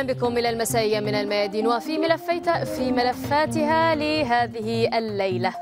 أهلا بكم إلى المسائيه من الميادين وفي ملفيت في ملفاتها لهذه الليلة.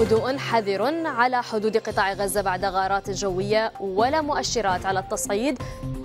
هدوء حذر على حدود قطاع غزة بعد غارات جوية ولا مؤشرات على التصعيد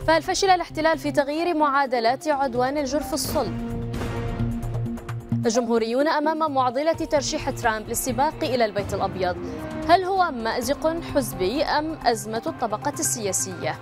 فهل فشل الاحتلال في تغيير معادلات عدوان الجرف الصلب؟ الجمهوريون أمام معضلة ترشيح ترامب للسباق إلى البيت الأبيض هل هو مأزق حزبي أم أزمة الطبقة السياسية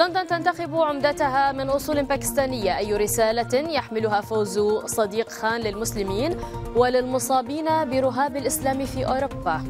لندن تنتخب عمدتها من أصول باكستانية. أي رسالة يحملها فوز صديق خان للمسلمين وللمصابين برهاب الإسلام في أوروبا.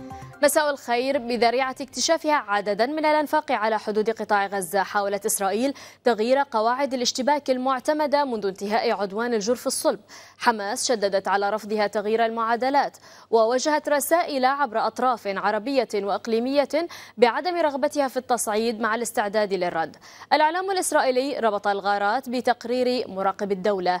مساء الخير. بذريعة اكتشافها عددا من الأنفاق على حدود قطاع غزة حاولت إسرائيل تغيير قواعد الاشتباك المعتمدة منذ انتهاء عدوان الجرف الصلب. حماس شددت على رفضها تغيير المعادلات ووجهت رسائل عبر أطراف عربية وإقليمية بعدم رغبتها في التصعيد مع الاستعداد للرد. الإعلام الإسرائيلي ربط الغارات بتقرير مراقب الدولة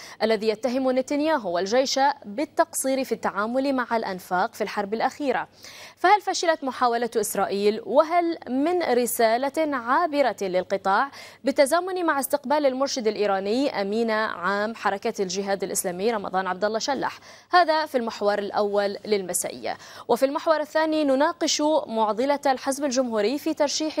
الذي يتهم نتنياهو والجيش بالتقصير في التعامل مع الأنفاق في الحرب الأخيرة. فهل فشلت محاولة إسرائيل؟ وهل من رسالة عابرة للقطاع؟ بالتزامن مع استقبال المرشد الإيراني أمين عام حركة الجهاد الإسلامي رمضان عبد الله شلح هذا في المحور الأول للمسائية وفي المحور الثاني نناقش معضلة الحزب الجمهوري في ترشيح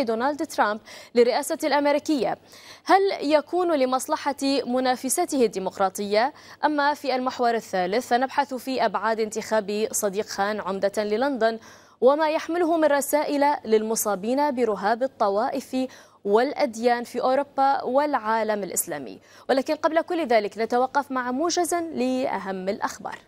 دونالد ترامب للرئاسة الأمريكية. هل يكون لمصلحة منافسته الديمقراطية؟ أما في المحور الثالث فنبحث في أبعاد انتخاب صديق خان عمدة للندن. وما يحمله من رسائل للمصابين برهاب الطوائف والأديان في أوروبا والعالم الإسلامي. ولكن قبل كل ذلك نتوقف مع موجزا لأهم الأخبار.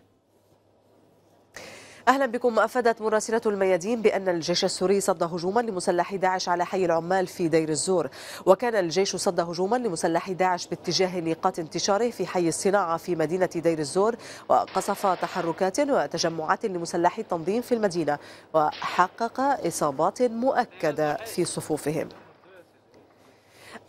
أهلا بكم. أفادت مراسلة الميادين بأن الجيش السوري صد هجوما لمسلحي داعش على حي العمال في دير الزور. وكان الجيش صد هجوما لمسلحي داعش باتجاه نقاط انتشاره في حي الصناعة في مدينة دير الزور وقصف تحركات وتجمعات لمسلحي التنظيم في المدينة وحقق إصابات مؤكدة في صفوفهم.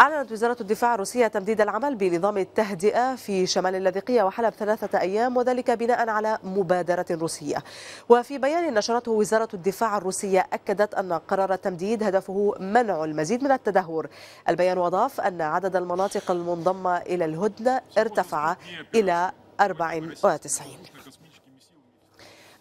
أعلنت وزارة الدفاع الروسية تمديد العمل بنظام التهدئة في شمال اللاذقية وحلب ثلاثة أيام وذلك بناء على مبادرة روسية. وفي بيان نشرته وزارة الدفاع الروسية أكدت أن قرار التمديد هدفه منع المزيد من التدهور. البيان وأضاف أن عدد المناطق المنضمة إلى الهدنة ارتفع إلى 94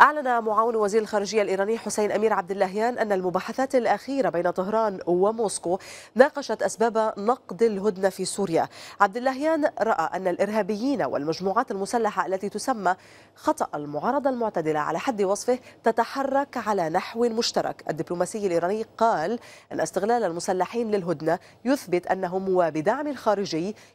أعلن معاون وزير الخارجية الإيراني حسين أمير عبد اللهيان أن المباحثات الأخيرة بين طهران وموسكو ناقشت أسباب نقد الهدنة في سوريا. عبد اللهيان رأى أن الإرهابيين والمجموعات المسلحة التي تسمى خطأ المعارضة المعتدلة على حد وصفه تتحرك على نحو مشترك. الدبلوماسي الإيراني قال أن استغلال المسلحين للهدنة يثبت أنهم وبدعم خارجي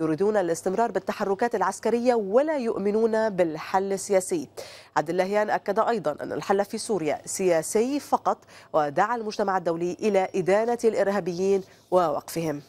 يريدون الاستمرار بالتحركات العسكرية ولا يؤمنون بالحل السياسي. عبد اللهيان أكد أيضا أن الحل في سوريا سياسي فقط ودعا المجتمع الدولي إلى إدانة الإرهابيين ووقفهم.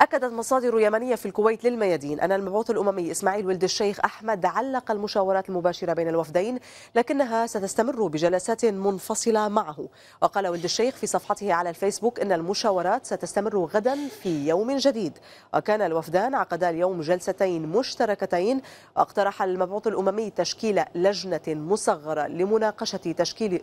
أكدت مصادر يمنية في الكويت للميادين أن المبعوث الأممي إسماعيل ولد الشيخ أحمد علق المشاورات المباشرة بين الوفدين لكنها ستستمر بجلسات منفصلة معه. وقال ولد الشيخ في صفحته على الفيسبوك أن المشاورات ستستمر غدا في يوم جديد. وكان الوفدان عقدا اليوم جلستين مشتركتين واقترح المبعوث الأممي تشكيل لجنة مصغرة لمناقشة تشكيل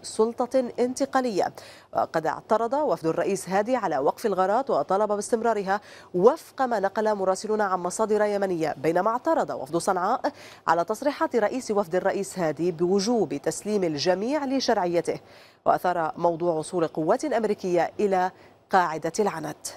سلطة انتقالية. وقد اعترض وفد الرئيس هادي على وقف الغارات وطالب باستمرارها وفق ما نقل مراسلون عن مصادر يمنية بينما اعترض وفد صنعاء على تصريحات رئيس وفد الرئيس هادي بوجوب تسليم الجميع لشرعيته وأثار موضوع وصول قوات أمريكية إلى قاعدة العنت.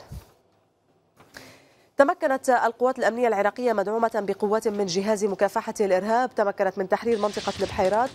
تمكنت القوات الأمنية العراقية مدعومة بقوات من جهاز مكافحة الإرهاب. تمكنت من تحرير منطقة البحيرات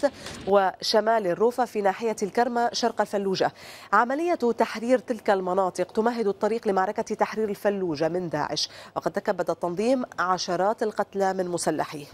وشمال الروفة في ناحية الكرمة شرق الفلوجة. عملية تحرير تلك المناطق تمهد الطريق لمعركة تحرير الفلوجة من داعش. وقد تكبد التنظيم عشرات القتلى من مسلحيه.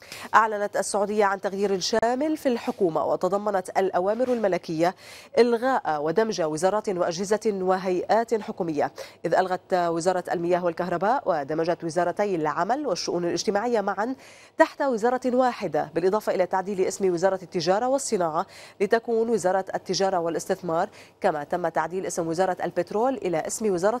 أعلنت السعودية عن تغيير شامل في الحكومة وتضمنت الأوامر الملكية إلغاء ودمج وزارات وأجهزة وهيئات حكومية. إذ ألغت وزارة المياه والكهرباء ودمجت وزارتي العمل والشؤون الاجتماعية معا تحت وزارة واحدة بالإضافة إلى تعديل اسم وزارة التجارة والصناعة لتكون وزارة التجارة والاستثمار. كما تم تعديل اسم وزارة البترول إلى اسم وزارة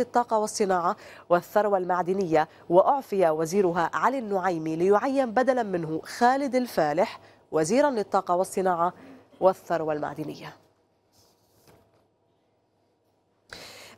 الطاقة والصناعة والثروة المعدنية. وأعفي وزيرها علي النعيمي ليعين بدلا منه خالد الفالح وزيرا للطاقة والصناعة والثروة المعدنية.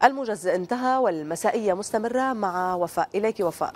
الموجز انتهى والمسائية مستمرة. مع وفاء إليك وفاء.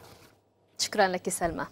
شكرا لك سلمى.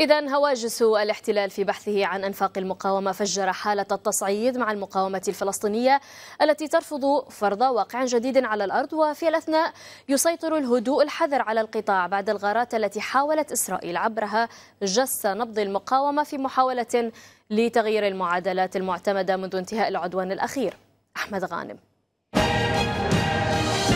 إذا هواجس الاحتلال في بحثه عن أنفاق المقاومة فجر حالة التصعيد مع المقاومة الفلسطينية التي ترفض فرض واقع جديد على الأرض وفي الأثناء يسيطر الهدوء الحذر على القطاع بعد الغارات التي حاولت إسرائيل عبرها جس نبض المقاومة في محاولة لتغيير المعادلات المعتمدة منذ انتهاء العدوان الأخير. أحمد غانم.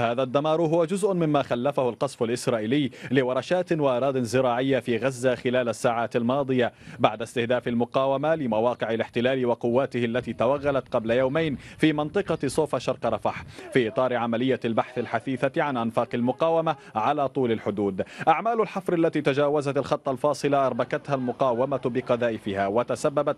هذا الدمار هو جزء مما خلفه القصف الإسرائيلي لورشات وأراض زراعية في غزة خلال الساعات الماضية بعد استهداف المقاومة لمواقع الاحتلال وقواته التي توغلت قبل يومين في منطقة صوفا شرق رفح في إطار عملية البحث الحثيثة عن أنفاق المقاومة على طول الحدود. أعمال الحفر التي تجاوزت الخط الفاصل أربكتها المقاومة بقذائفها وتسببت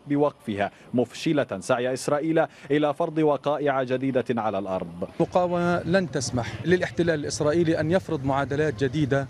بوقفها مفشلة سعي إسرائيل إلى فرض وقائع جديدة على الأرض. المقاومة لن تسمح للاحتلال الإسرائيلي أن يفرض معادلات جديدة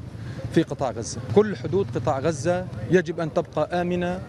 في قطاع غزة. كل حدود قطاع غزة يجب أن تبقى آمنة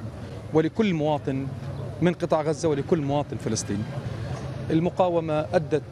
ولكل مواطن من قطاع غزة ولكل مواطن فلسطيني المقاومة أدت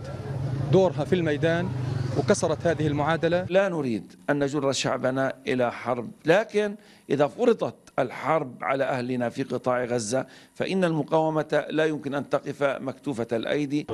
دورها في الميدان وكسرت هذه المعادلة. لا نريد أن نجر شعبنا إلى حرب لكن إذا فرضت الحرب على أهلنا في قطاع غزة فإن المقاومة لا يمكن أن تقف مكتوفة الأيدي.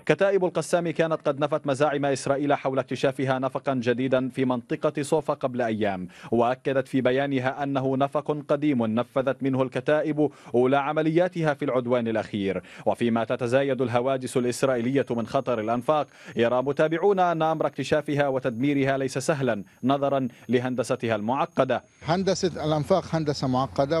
كتائب القسام كانت قد نفت مزاعم إسرائيل حول اكتشافها نفقا جديدا في منطقة صوفا قبل أيام وأكدت في بيانها أنه نفق قديم نفذت منه الكتائب أولى عملياتها في العدوان الأخير. وفيما تتزايد الهواجس الإسرائيلية من خطر الأنفاق يرى متابعون أن أمر اكتشافها وتدميرها ليس سهلا نظرا لهندستها المعقدة. هندسة الأنفاق هندسة معقدة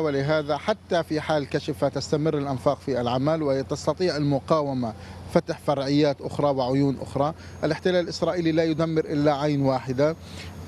ولهذا حتى في حال كشفها تستمر الأنفاق في العمل وتستطيع المقاومة فتح فرعيات أخرى وعيون أخرى. الاحتلال الإسرائيلي لا يدمر إلا عين واحدة.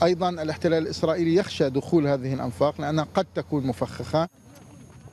أيضا الاحتلال الإسرائيلي يخشى دخول هذه الأنفاق لأنها قد تكون مفخخة.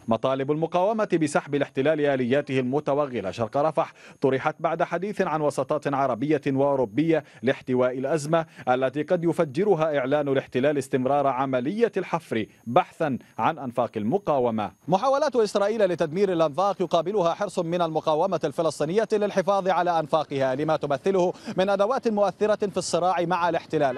مطالب المقاومة بسحب الاحتلال آلياته المتوغلة. شرق رفح طرحت بعد حديث عن وساطات عربية وأوروبية لاحتواء الأزمة التي قد يفجرها إعلان الاحتلال استمرار عملية الحفر بحثا عن أنفاق المقاومة. محاولات إسرائيل لتدمير الأنفاق يقابلها حرص من المقاومة الفلسطينية للحفاظ على أنفاقها لما تمثله من أدوات مؤثرة في الصراع مع الاحتلال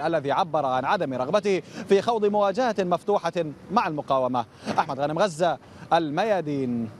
الذي عبر عن عدم رغبته في خوض مواجهة مفتوحة مع المقاومة. أحمد غانم غزة. الميادين.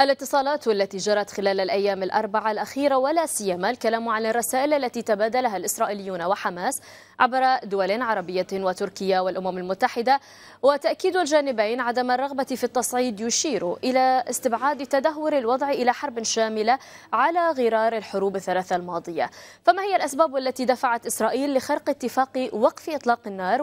الاتصالات التي جرت خلال الأيام الأربعة الأخيرة ولا سيما الكلام عن الرسائل التي تبادلها الإسرائيليون وحماس عبر دول عربية وتركيا والأمم المتحدة وتأكيد الجانبين عدم الرغبة في التصعيد يشير إلى استبعاد تدهور الوضع إلى حرب شاملة على غرار الحروب الثلاثة الماضية. فما هي الأسباب التي دفعت إسرائيل لخرق اتفاق وقف إطلاق النار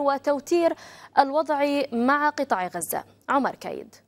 وتوتير الوضع مع قطاع غزة؟ عمر كايد.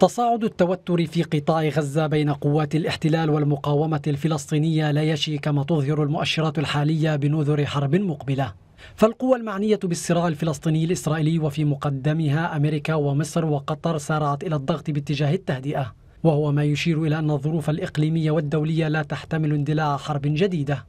تصاعد التوتر في قطاع غزة بين قوات الاحتلال والمقاومة الفلسطينية لا يشي كما تظهر المؤشرات الحالية بنذر حرب مقبلة. فالقوى المعنية بالصراع الفلسطيني الإسرائيلي وفي مقدمها أمريكا ومصر وقطر سارعت إلى الضغط باتجاه التهدئة. وهو ما يشير إلى أن الظروف الإقليمية والدولية لا تحتمل اندلاع حرب جديدة.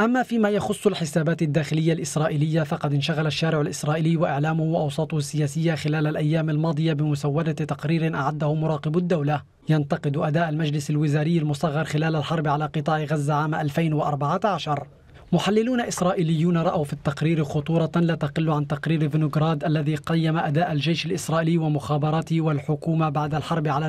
أما فيما يخص الحسابات الداخلية الإسرائيلية فقد انشغل الشارع الإسرائيلي وإعلامه وأوساطه السياسية خلال الأيام الماضية بمسودة تقرير أعده مراقب الدولة. ينتقد أداء المجلس الوزاري المصغر خلال الحرب على قطاع غزة عام 2014 محللون إسرائيليون رأوا في التقرير خطورة لا تقل عن تقرير فينوغراد الذي قيم أداء الجيش الإسرائيلي ومخابراته والحكومة بعد الحرب على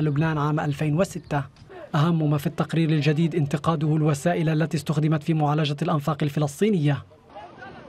لبنان عام 2006 أهم ما في التقرير الجديد انتقاده الوسائل التي استخدمت في معالجة الأنفاق الفلسطينية.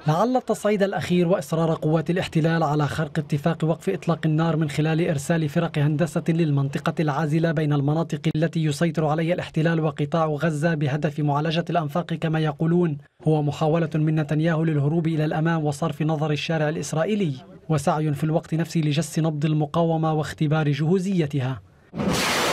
لعل التصعيد الأخير وإصرار قوات الاحتلال على خرق اتفاق وقف إطلاق النار من خلال إرسال فرق هندسة للمنطقة العازلة بين المناطق التي يسيطر عليها الاحتلال وقطاع غزة بهدف معالجة الأنفاق كما يقولون. هو محاولة من نتنياهو للهروب إلى الأمام وصرف نظر الشارع الإسرائيلي وسعي في الوقت نفسه لجس نبض المقاومة واختبار جهوزيتها.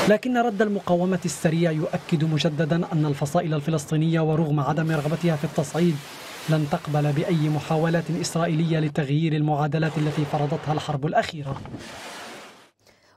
لكن رد المقاومة السريع يؤكد مجددا أن الفصائل الفلسطينية ورغم عدم رغبتها في التصعيد لن تقبل بأي محاولات إسرائيلية لتغيير المعادلات التي فرضتها الحرب الأخيرة.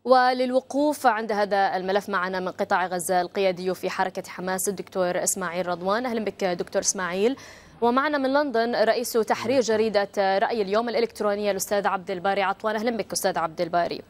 وللوقوف عند هذا الملف معنا من قطاع غزة القيادي في حركة حماس الدكتور إسماعيل رضوان. أهلا بك دكتور إسماعيل. ومعنا من لندن رئيس تحرير جريدة رأي اليوم الإلكترونية الأستاذ عبد الباري عطوان. أهلا بك أستاذ عبد الباري.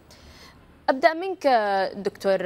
أبدأ منك دكتور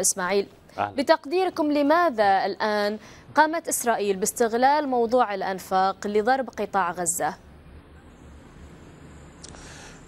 إسماعيل أهلا. بتقديركم لماذا الآن قامت إسرائيل باستغلال موضوع الأنفاق لضرب قطاع غزة؟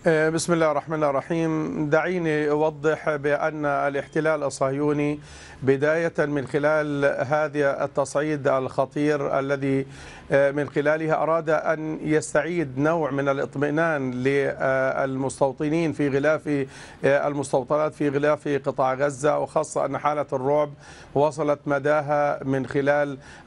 آه، بسم الله الرحمن الرحيم دعيني أوضح بأن الاحتلال الصهيوني بداية من خلال هذا التصعيد الخطير الذي آه، من خلالها أراد أن يستعيد نوع من الاطمئنان للمستوطنين في غلاف آه، المستوطنات في غلاف قطاع غزة وخاصة أن حالة الرعب وصلت مداها من خلال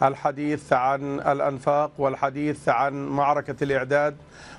الحديث عن الأنفاق والحديث عن معركة الإعداد.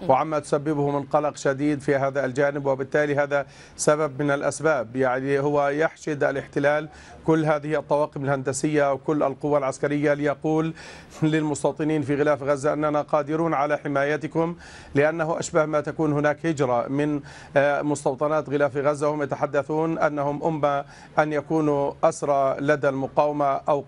وعما تسببه من قلق شديد في هذا الجانب وبالتالي هذا سبب من الأسباب. يعني هو يحشد الاحتلال كل هذه الطواقم الهندسية وكل القوى العسكرية ليقول للمستوطنين في غلاف غزة أننا قادرون على حمايتكم لأنه أشبه ما تكون هناك هجرة من آه، مستوطنات غلاف غزة. وهم يتحدثون أنهم أمة أن يكونوا أسرى لدى المقاومة أو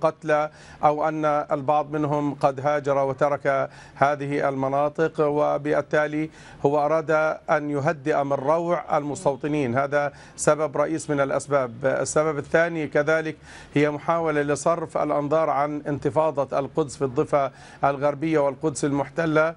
قتلى أو أن البعض منهم قد هاجر وترك هذه المناطق. وبالتالي هو أراد أن يهدئ من روع المستوطنين. هذا سبب رئيس من الأسباب. السبب الثاني كذلك هي محاولة لصرف الأنظار عن انتفاضة القدس في الضفة الغربية والقدس المحتلة.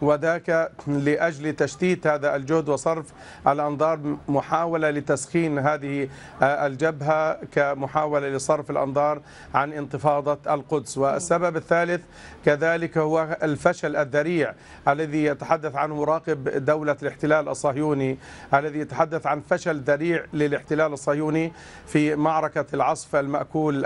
وذاك لأجل تشتيت هذا الجهد وصرف الأنظار محاولة لتسخين هذه الجبهة كمحاولة لصرف الأنظار عن انتفاضة القدس. والسبب الثالث كذلك هو الفشل الذريع الذي يتحدث عنه مراقب دولة الاحتلال الصهيوني الذي يتحدث عن فشل ذريع للاحتلال الصهيوني في معركة العصف المأكول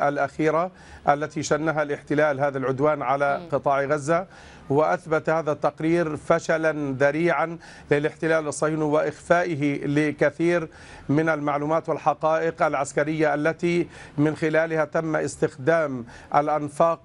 الأخيرة التي شنها الاحتلال هذا العدوان على قطاع غزة. وأثبت هذا التقرير فشلا ذريعا للاحتلال الصهيوني وإخفائه لكثير من المعلومات والحقائق العسكرية التي من خلالها تم استخدام الأنفاق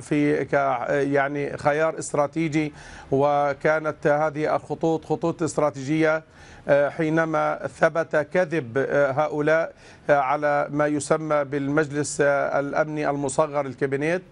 في ك يعني خيار استراتيجي وكانت هذه الخطوط خطوط استراتيجية آه، حينما ثبت كذب آه، هؤلاء آه، على ما يسمى بالمجلس الأمني المصغر الكابينيت.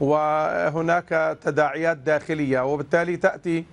وهناك تداعيات داخلية وبالتالي تأتي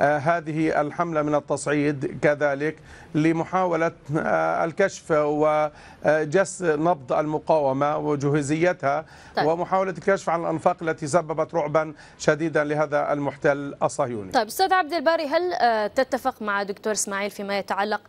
آه، هذه الحملة من التصعيد كذلك لمحاولة آه، الكشف وجس نبض المقاومة وجهزيتها طيب. ومحاولة الكشف عن الأنفاق التي سببت رعبا شديدا لهذا المحتل الصهيوني. طيب أستاذ عبد الباري هل آه، تتفق مع دكتور إسماعيل فيما يتعلق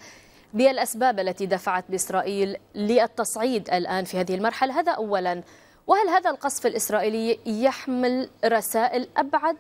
بالأسباب التي دفعت بإسرائيل للتصعيد الآن في هذه المرحلة؟ هذا أولا. وهل هذا القصف الإسرائيلي يحمل رسائل أبعد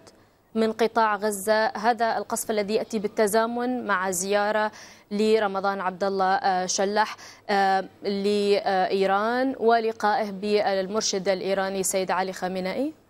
من قطاع غزة؟ هذا القصف الذي يأتي بالتزامن مع زيارة لرمضان عبد الله آه، شلح آه، لإيران ولقائه بالمرشد الإيراني سيد علي خامنئي.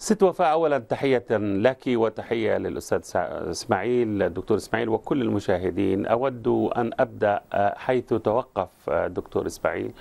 ست وفاء اولا تحية لك وتحية للأستاذ إسماعيل الدكتور إسماعيل وكل المشاهدين. أود أن أبدأ آه، حيث توقف دكتور إسماعيل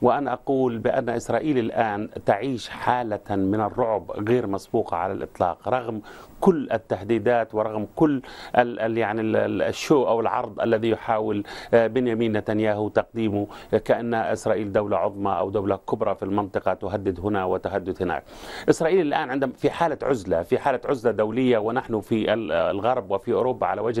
وأنا أقول بأن إسرائيل الآن تعيش حالة من الرعب غير مسبوقة على الإطلاق رغم كل التهديدات ورغم كل ال يعني الشو أو العرض الذي يحاول آه، بنيامين نتنياهو تقديمه كأن إسرائيل دولة عظمى أو دولة كبرى في المنطقة تهدد هنا وتهدد هناك. إسرائيل الآن عندما في حالة عزلة في حالة عزلة دولية ونحن في الغرب وفي أوروبا على وجه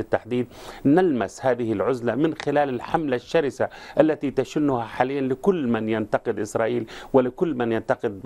التحديد نلمس هذه العزلة من خلال الحملة الشرسة التي تشنها حاليا لكل من ينتقد إسرائيل ولكل من ينتقد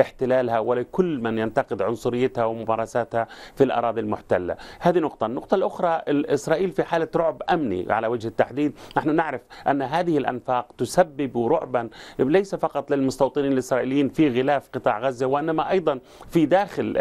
احتلالها ولكل من ينتقد عنصريتها وممارساتها. في الأراضي المحتلة. هذه نقطة. النقطة الأخرى إسرائيل في حالة رعب أمني على وجه التحديد. نحن نعرف أن هذه الأنفاق تسبب رعبا ليس فقط للمستوطنين الإسرائيليين في غلاف قطاع غزة وإنما أيضا في داخل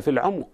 في العمق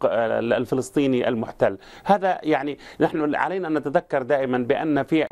الفلسطيني المحتل. هذا يعني نحن علينا أن نتذكر دائما بأن في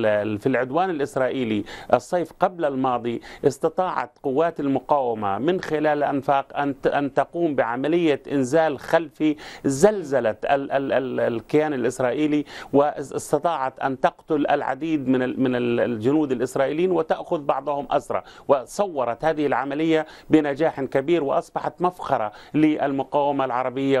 في العدوان الإسرائيلي الصيف قبل الماضي استطاعت قوات المقاومة من خلال الأنفاق أن أن تقوم بعملية إنزال خلفي زلزلت ال ال ال الكيان الإسرائيلي واستطاعت أن تقتل العديد من من الجنود الإسرائيليين وتأخذ بعضهم أسرى. وصورت هذه العملية بنجاح كبير وأصبحت مفخرة للمقاومة العربية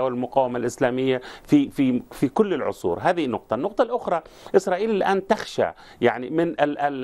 والمقاومة الإسلامية في في في كل العصور. هذه نقطة. النقطة الأخرى إسرائيل الآن تخشى يعني من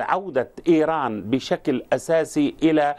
عودة إيران بشكل أساسي إلى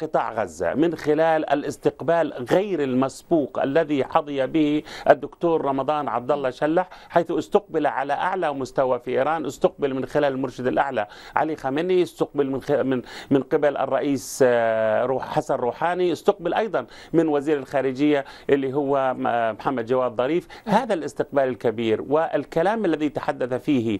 قطاع غزة من خلال الاستقبال غير المسبوق الذي حظي به الدكتور رمضان عبد الله شلح حيث استقبل على أعلى مستوى في إيران استقبل من خلال المرشد الأعلى علي خامنئي استقبل من من من قبل الرئيس آه، حسن روحاني استقبل أيضا من وزير الخارجية اللي هو محمد جواد ظريف. هذا الاستقبال الكبير والكلام الذي تحدث فيه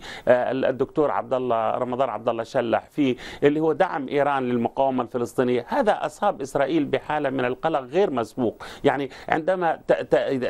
آه، الدكتور عبد الله رمضان عبد الله شلح في اللي هو دعم إيران للمقاومة الفلسطينية هذا أصاب إسرائيل بحالة من القلق غير مسبوق. يعني عندما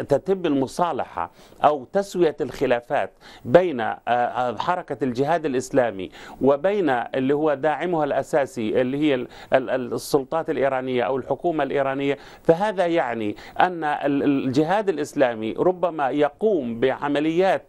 تتم المصالحة أو تسوية الخلافات بين آه، آه، حركة الجهاد الإسلامي وبين اللي هو داعمها الأساسي اللي هي السلطات الإيرانية أو الحكومة الإيرانية. فهذا يعني أن الجهاد الإسلامي ربما يقوم بعمليات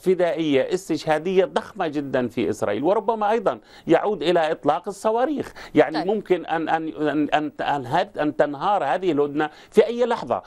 فدائية استشهادية ضخمة جدا في إسرائيل وربما أيضا يعود إلى إطلاق الصواريخ. يعني طيب. ممكن أن أن أن أن, أن تنهار هذه الهدنة في أي لحظة.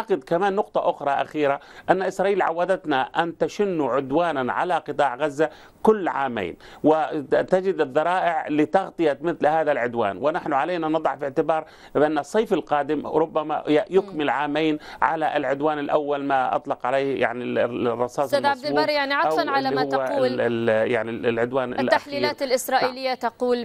فاعتقد كمان نقطة أخرى أخيرة أن إسرائيل عودتنا أن تشن عدوانا على قطاع غزة كل عامين وتجد الذرائع لتغطية مثل هذا العدوان ونحن علينا نضع في اعتبار بأن الصيف القادم ربما يكمل عامين على العدوان الأول ما أطلق عليه يعني الرصاص أستاذ عبد البر يعني عطفا على ما تقول ال ال يعني العدوان التحليلات الإسرائيلية نعم. تقول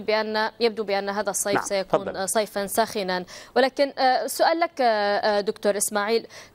بان يبدو بأن هذا الصيف نعم. سيكون فضل. صيفا ساخنا ولكن آه، سؤال لك آه، دكتور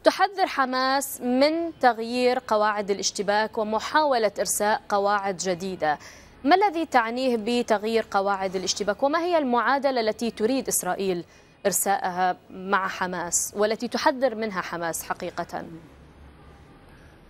تحذر حماس من تغيير قواعد الاشتباك ومحاولة إرساء قواعد جديدة. ما الذي تعنيه بتغيير قواعد الاشتباك؟ وما هي المعادلة التي تريد إسرائيل إرساءها مع حماس والتي تحذر منها حماس حقيقة؟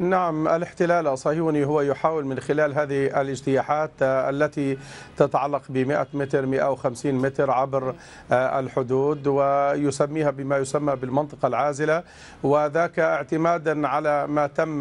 نعم الاحتلال الصهيوني هو يحاول من خلال هذه الاجتياحات التي تتعلق ب 100 متر 150 متر عبر الحدود ويسميها بما يسمى بالمنطقة العازلة وذاك اعتمادا على ما تم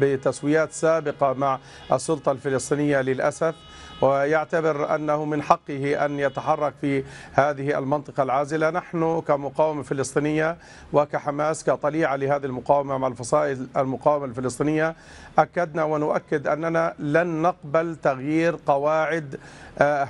بتسويات سابقة مع السلطة الفلسطينية للأسف. ويعتبر أنه من حقه أن يتحرك في هذه المنطقة العازلة. نحن كمقاومة فلسطينية وكحماس كطليعة لهذه المقاومة مع الفصائل المقاومة الفلسطينية أكدنا ونؤكد أننا لن نقبل تغيير قواعد آه،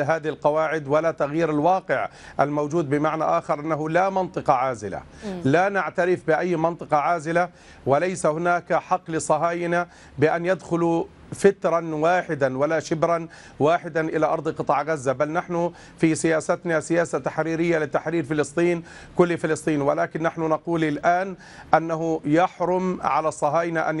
هذه القواعد ولا تغيير الواقع الموجود بمعنى آخر أنه لا منطقة عازلة. لا نعترف بأي منطقة عازلة وليس هناك حق لصهاينة بأن يدخلوا فترا واحدا ولا شبرا واحدا إلى أرض قطاع غزة بل نحن في سياستنا سياسة تحريرية لتحرير فلسطين كل فلسطين. ولكن نحن نقول الآن أنه يحرم على الصهاينة أن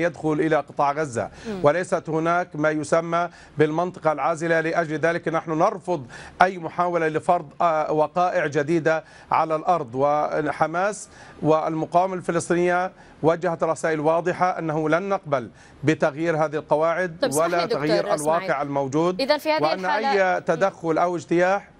يدخل إلى قطاع غزة. وليست هناك ما يسمى بالمنطقة العازلة لأجل ذلك نحن نرفض أي محاولة لفرض آه، وقائع جديدة على الأرض. وحماس والمقاومة الفلسطينية وجهت رسائل واضحة أنه لن نقبل بتغيير هذه القواعد. طيب ولا تغيير الواقع الموجود إذا في هذه وأن الحالة... أي تدخل أو اجتياح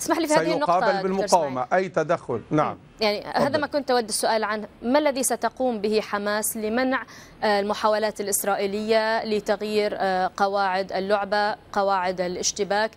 اسمح لي في هذه النقطة سيقابل بالمقاومة. أي تدخل؟ نعم. يعني هذا ما كنت أود السؤال عنه. ما الذي ستقوم به حماس لمنع آه، المحاولات الإسرائيلية لتغيير آه، قواعد اللعبة قواعد الاشتباك؟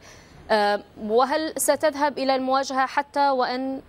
آه، وهل ستذهب إلى المواجهة حتى وأن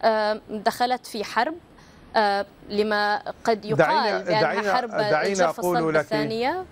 دخلت في حرب؟ لما قد يقال بأنها حرب الجرف الصلب الثانية؟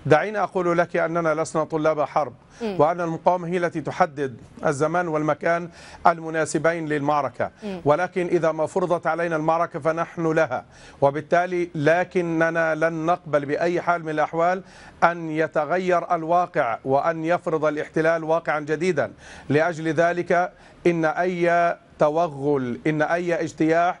دعينا أقول لك أننا لسنا طلاب حرب وأن المقاومة هي التي تحدد الزمان والمكان المناسبين للمعركة. ولكن إذا ما فرضت علينا المعركة فنحن لها. وبالتالي لكننا لن نقبل بأي حال من الأحوال أن يتغير الواقع وأن يفرض الاحتلال واقعا جديدا. لأجل ذلك إن أي توغل إن أي اجتياح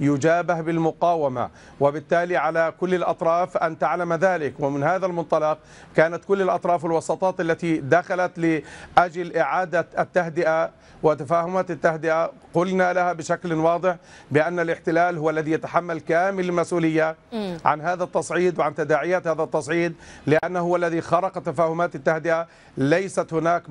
يجابه بالمقاومة وبالتالي على كل الأطراف أن تعلم ذلك. ومن هذا المنطلق كانت كل الأطراف والوساطات التي دخلت لأجل إعادة التهدئة وتفاهمات التهدئة قلنا لها بشكل واضح بأن الاحتلال هو الذي يتحمل كامل المسؤولية عن هذا التصعيد وعن تداعيات هذا التصعيد لأنه هو الذي خرق تفاهمات التهدئة. ليست هناك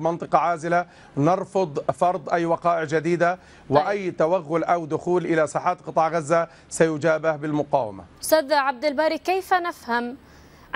منطقة عازلة. نرفض فرض أي وقائع جديدة وأي توغل أو دخول إلى ساحات قطاع غزة سيجابه بالمقاومة. أستاذ عبد الباري كيف نفهم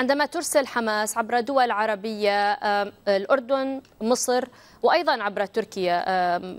عندما ترسل حماس عبر دول عربية الأردن مصر وأيضا عبر تركيا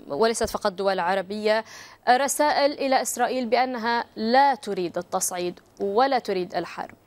وليست فقط دول عربية رسائل إلى إسرائيل بأنها لا تريد التصعيد ولا تريد الحرب.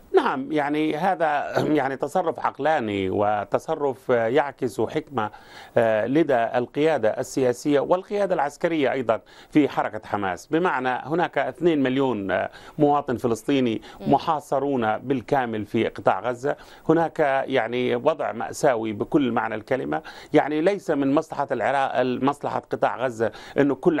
نعم يعني هذا يعني تصرف عقلاني وتصرف يعكس حكمة آه، لدى القيادة السياسية والقيادة العسكرية أيضا في حركة حماس. بمعنى هناك 2 مليون آه، مواطن فلسطيني محاصرون بالكامل في قطاع غزة. هناك يعني وضع مأساوي بكل معنى الكلمة. يعني ليس من مصلحة العراق مصلحة قطاع غزة أنه كل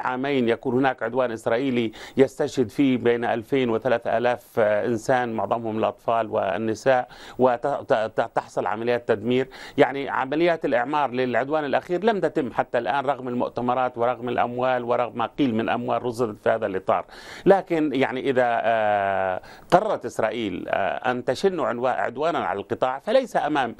عامين يكون هناك عدوان إسرائيلي يستشهد فيه بين 2000 و 3000 إنسان معظمهم الأطفال الأطفال والنساء وتحصل عمليات تدمير. يعني عمليات الإعمار للعدوان الأخير لم تتم حتى الآن رغم المؤتمرات ورغم الأموال ورغم ما قيل من أموال رصدت في هذا الإطار. لكن يعني إذا آه، قررت إسرائيل آه، أن تشن عدوانا على القطاع فليس أمام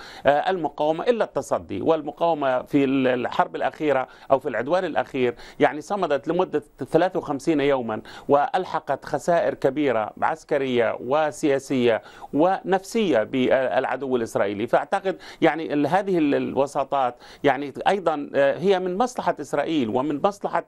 آه، المقاومة إلا التصدي. والمقاومة في الحرب الأخيرة أو في العدوان الأخير يعني صمدت لمدة 53 يوما وألحقت خسائر كبيرة عسكرية وسياسية ونفسية بالعدو الإسرائيلي. فأعتقد يعني هذه الوساطات يعني أيضا آه، هي من مصلحة إسرائيل ومن مصلحة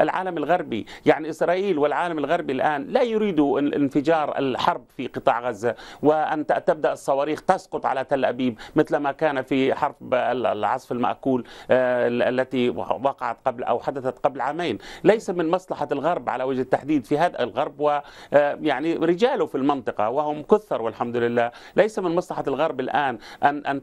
العالم الغربي. يعني إسرائيل والعالم الغربي الآن لا يريدوا انفجار الحرب في قطاع غزة وأن تبدأ الصواريخ تسقط على تل أبيب مثل ما كان في حرب العصف المأكول آه، التي وقعت قبل أو حدثت قبل عامين. ليس من مصلحة الغرب على وجه التحديد في هذا الغرب ويعني آه، رجاله في المنطقة وهم كثر والحمد لله. ليس من مصلحة الغرب الآن أن أن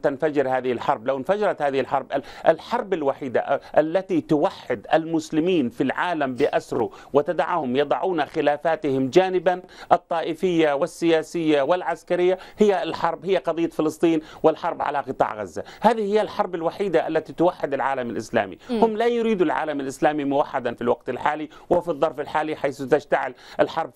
تنفجر هذه الحرب. لو انفجرت هذه الحرب الحرب الوحيدة التي توحد المسلمين في العالم بأسره وتدعهم يضعون خلافاتهم جانبا الطائفية والسياسية والعسكرية هي الحرب هي قضية فلسطين والحرب على قطاع غزة. هذه هي الحرب الوحيدة التي توحد العالم الإسلامي. هم لا يريدوا العالم الإسلامي موحدا في الوقت الحالي وفي الظرف الحالي حيث تشتعل الحرب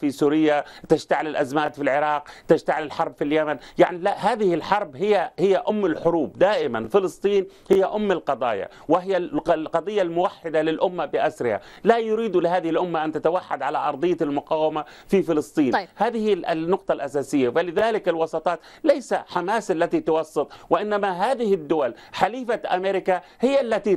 في سوريا تشتعل الأزمات في العراق تشتعل الحرب في اليمن. يعني لا هذه الحرب هي هي أم الحروب دائما. فلسطين هي أم القضايا وهي القضية الموحدة للأمة بأسرها. لا يريد لهذه الأمة أن تتوحد على أرضية المقاومة في فلسطين. طيب. هذه النقطة الأساسية. فلذلك الوسطات ليس حماس التي توسط وإنما هذه الدول حليفة أمريكا هي التي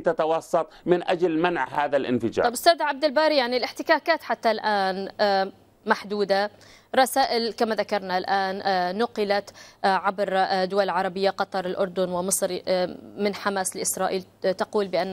تتوسط من أجل منع هذا الانفجار. طب أستاذ عبد الباري يعني الاحتكاكات حتى الآن محدودة. رسائل كما ذكرنا الآن آه، نقلت آه، عبر آه، دول عربية قطر الأردن ومصر من حماس لإسرائيل. تقول بأن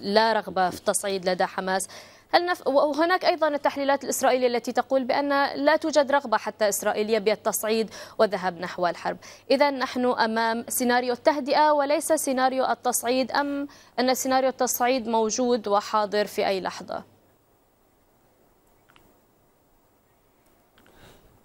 لا رغبة في التصعيد لدى حماس. هل نف... وهناك أيضا التحليلات الإسرائيلية التي تقول بأن لا توجد رغبة حتى إسرائيلية بالتصعيد والذهاب نحو الحرب. إذا نحن أمام سيناريو التهدئة وليس سيناريو التصعيد أم أن سيناريو التصعيد موجود وحاضر في أي لحظة؟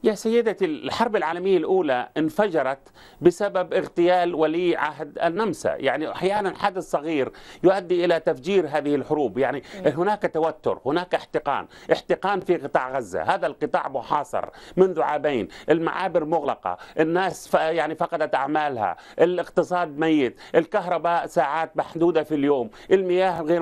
يا سيدتي الحرب العالمية الأولى انفجرت بسبب اغتيال ولي عهد النمسا. يعني أحيانا حدث صغير يؤدي إلى تفجير هذه الحروب. يعني هناك توتر هناك احتقان احتقان في قطاع غزة. هذا القطاع محاصر منذ عامين. المعابر مغلقة الناس يعني فقدت أعمالها الاقتصاد ميت الكهرباء ساعات محدودة في اليوم المياه غير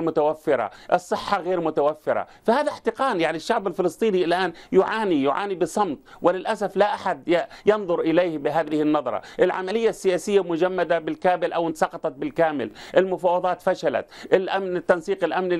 متوفرة الصحة غير متوفرة. فهذا احتقان. يعني الشعب الفلسطيني الآن يعاني يعاني بصمت وللأسف لا أحد ينظر إليه بهذه النظرة. العملية السياسية مجمدة بالكامل أو سقطت بالكامل. المفاوضات فشلت. الأمن التنسيق الأمني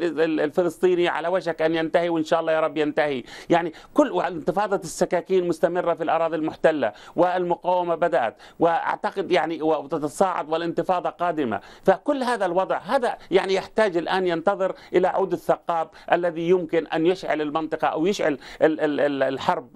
الفلسطيني على وشك أن ينتهي وإن شاء الله يا رب ينتهي. يعني كل انتفاضة السكاكين مستمرة في الأراضي المحتلة والمقاومة بدأت. وأعتقد يعني وتتصاعد والانتفاضة قادمة. فكل هذا الوضع هذا يعني يحتاج الآن ينتظر إلى عود الثقاب الذي يمكن أن يشعل المنطقة أو يشعل الحرب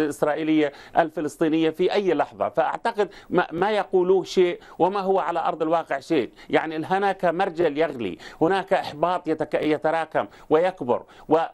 الإسرائيلية الفلسطينية في أي لحظة. فأعتقد ما يقولوه شيء وما هو على أرض الواقع شيء. يعني هناك مرجل يغلي هناك إحباط يتراكم ويكبر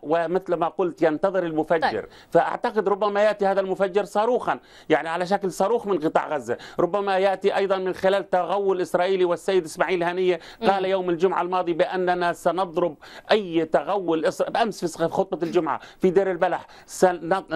ومثل ما قلت ينتظر المفجر. طيب. فأعتقد ربما يأتي هذا المفجر صاروخا يعني على شكل صاروخ من قطاع غزة. ربما يأتي أيضا من خلال تغول إسرائيلي والسيد إسماعيل هنية. قال يوم الجمعة الماضي بأننا سنضرب أي تغول أمس في خطبة الجمعة في دير البلح.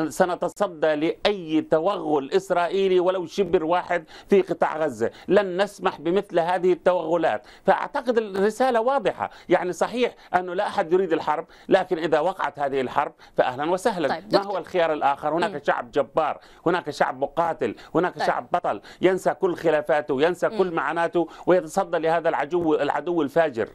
سنتصدى لأي توغل إسرائيلي ولو شبر واحد في قطاع غزة. لن نسمح بمثل هذه التوغلات. فأعتقد الرسالة واضحة. يعني صحيح أنه لا أحد يريد الحرب لكن إذا وقعت هذه الحرب فأهلا وسهلا. طيب ما هو الخيار الآخر؟ هناك م. شعب جبار هناك شعب مقاتل هناك طيب. شعب بطل. ينسى كل خلافاته ينسى م. كل معاناته ويتصدى لهذا العدو العدو الفاجر.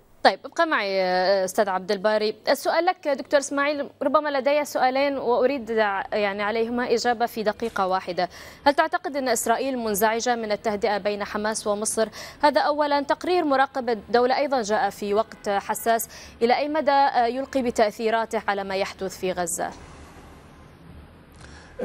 طيب ابقى معي أستاذ عبد الباري. السؤال لك دكتور إسماعيل ربما لدي سؤالين وأريد يعني عليهما إجابة في دقيقة واحدة. هل تعتقد أن إسرائيل منزعجة من التهدئة بين حماس ومصر؟ هذا اولا. تقرير مراقب الدولة أيضا جاء في وقت حساس. إلى أي مدى يلقي بتأثيراته على ما يحدث في غزة؟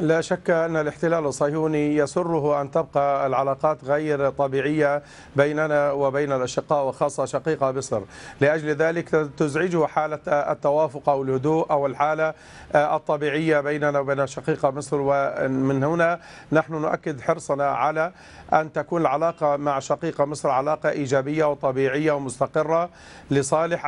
لا شك أن الاحتلال الصهيوني يسره أن تبقى العلاقات غير طبيعية بيننا وبين الأشقاء وخاصة شقيقة مصر. لأجل ذلك تزعجه حالة التوافق أو الهدوء أو الحالة الطبيعية بيننا وبين شقيقة مصر. ومن هنا نحن نؤكد حرصنا على أن تكون العلاقة مع شقيقة مصر علاقة إيجابية وطبيعية ومستقرة لصالح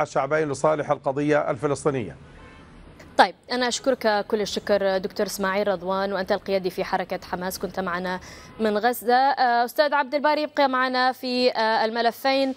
الشعبين لصالح القضية الفلسطينية. طيب أنا أشكرك كل الشكر دكتور إسماعيل رضوان وأنت القيادي في حركة حماس كنت معنا من غزة. أستاذ عبد الباري يبقى معنا في الملفين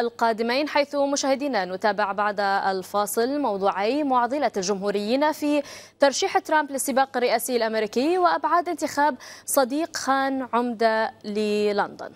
القادمين حيث مشاهدينا نتابع بعد الفاصل موضوعي معضلة الجمهوريين في ترشيح ترامب للسباق الرئاسي الأمريكي وأبعاد انتخاب صديق خان عمدة للندن.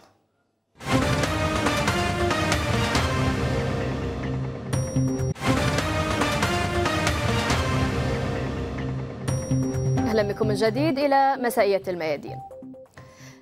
أهلا بكم من جديد إلى مسائية الميادين.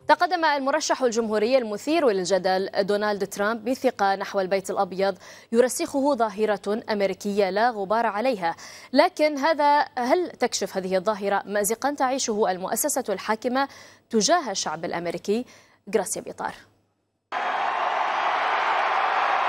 تقدم المرشح الجمهوري المثير للجدل دونالد ترامب بثقة نحو البيت الأبيض يرسخه ظاهرة أمريكية لا غبار عليها. لكن هذا هل تكشف هذه الظاهرة مأزقا تعيشه المؤسسة الحاكمة تجاه الشعب الأمريكي؟ جراسيا بيطار.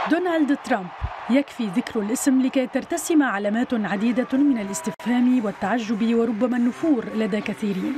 دونالد ترامب. يكفي ذكر الاسم لكي ترتسم علامات عديدة من الاستفهام والتعجب وربما النفور لدى كثيرين.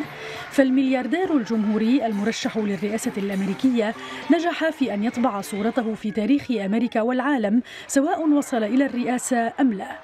فالملياردير الجمهوري المرشح للرئاسة الأمريكية نجح في أن يطبع صورته في تاريخ أمريكا والعالم سواء وصل إلى الرئاسة أم لا.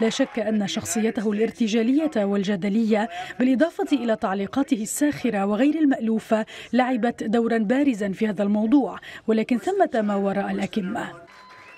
لا شك أن شخصيته الارتجالية والجدلية بالإضافة إلى تعليقاته الساخرة وغير المألوفة لعبت دورا بارزا في هذا الموضوع ولكن ثمة ما وراء الأكمة.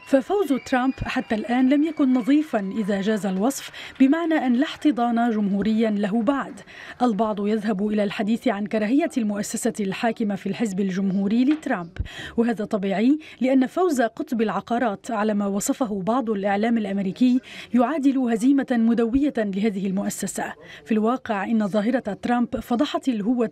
ففوز ترامب حتى الآن لم يكن نظيفا إذا جاز الوصف بمعنى أن لا احتضان جمهوريا له بعد. البعض يذهب إلى الحديث عن كراهية المؤسسة الحاكمة في الحزب الجمهوري لترامب. وهذا طبيعي لأن فوز قطب العقارات على ما وصفه بعض الإعلام الأمريكي يعادل هزيمة مدوية لهذه المؤسسة. في الواقع إن ظاهرة ترامب فضحت الهوة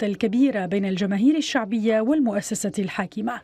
الكبيرة بين الجماهير الشعبية والمؤسسة الحاكمة.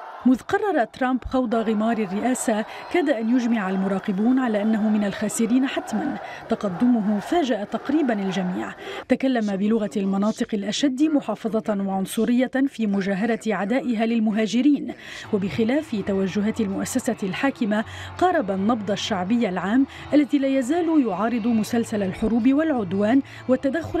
مذ قرر ترامب خوض غمار الرئاسة كاد أن يجمع المراقبون على أنه من الخاسرين حتما. تقدمه فاجأ تقريبا الجميع. تكلم بلغة المناطق الأشد محافظة وعنصرية في مجاهرة عدائها للمهاجرين. وبخلاف توجهات المؤسسة الحاكمة قارب النبض الشعبي العام الذي لا يزال يعارض مسلسل الحروب والعدوان والتدخل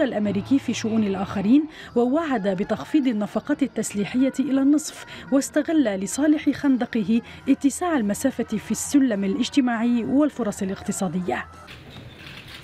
الأمريكي في شؤون الآخرين ووعد بتخفيض النفقات التسليحية إلى النصف واستغل لصالح خندقه اتساع المسافة في السلم الاجتماعي والفرص الاقتصادية.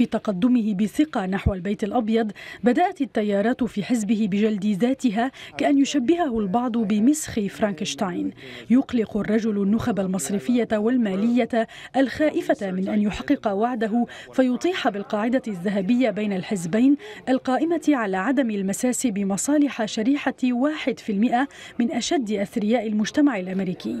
في تقدمه بثقة نحو البيت الأبيض بدأت التيارات في حزبه بجلد ذاتها كأن يشبهه البعض بمسخ فرانكشتاين. يقلق الرجل النخب المصرفية والمالية الخائفة من أن يحقق وعده فيطيح بالقاعدة الذهبية بين الحزبين القائمة على عدم المساس بمصالح شريحة واحد في المئة من أشد أثرياء المجتمع الأمريكي.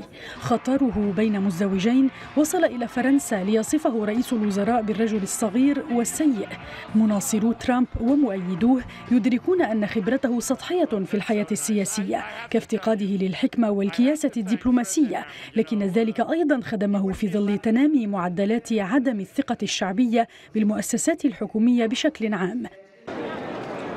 خطره بين مزدوجين وصل إلى فرنسا ليصفه رئيس الوزراء بالرجل الصغير والسيء. مناصرو ترامب ومؤيدوه يدركون أن خبرته سطحية في الحياة السياسية كافتقاده للحكمة والكياسة الدبلوماسية. لكن ذلك أيضا خدمه في ظل تنامي معدلات عدم الثقة الشعبية بالمؤسسات الحكومية بشكل عام.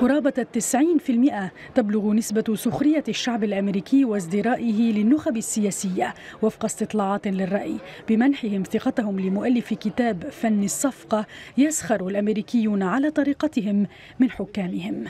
قرابة التسعين في المئة تبلغ نسبة سخرية الشعب الأمريكي وازدرائه للنخب السياسية وفق استطلاعات للرأي بمنحهم ثقتهم لمؤلف كتاب فن الصفقة يسخر الأمريكيون على طريقتهم من حكامهم.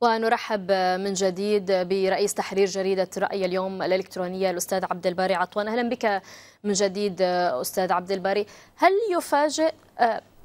ونرحب من جديد برئيس تحرير جريدة رأي اليوم الإلكترونية الأستاذ عبد الباري عطوان. أهلا بك من جديد أستاذ عبد الباري. هل يفاجئ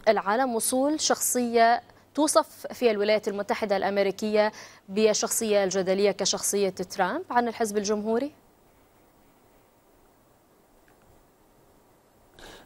العالم وصول شخصية توصف في الولايات المتحدة الأمريكية بالشخصية الجدلية كشخصية ترامب عن الحزب الجمهوري؟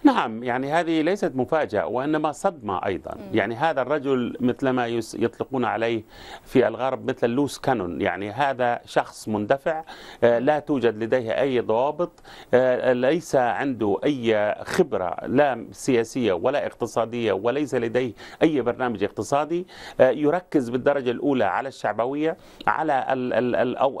نعم يعني هذه ليست مفاجأة وإنما صدمة أيضا. يعني هذا الرجل مثل ما يطلقون عليه في الغرب مثل اللوس كانون. يعني هذا شخص مندفع آه، لا توجد لديه أي ضوابط آه، ليس عنده أي خبرة لا سياسية ولا اقتصادية وليس لديه أي برنامج اقتصادي. آه، يركز بالدرجة الأولى على الشعبوية على ال ال ال أو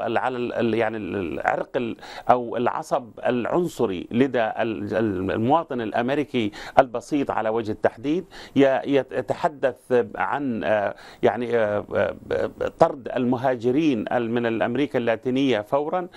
على ال يعني العرق أو العصب العنصري لدى المواطن الأمريكي البسيط على وجه التحديد يتحدث عن آه، يعني آه، آه، طرد المهاجرين من أمريكا اللاتينية فورا.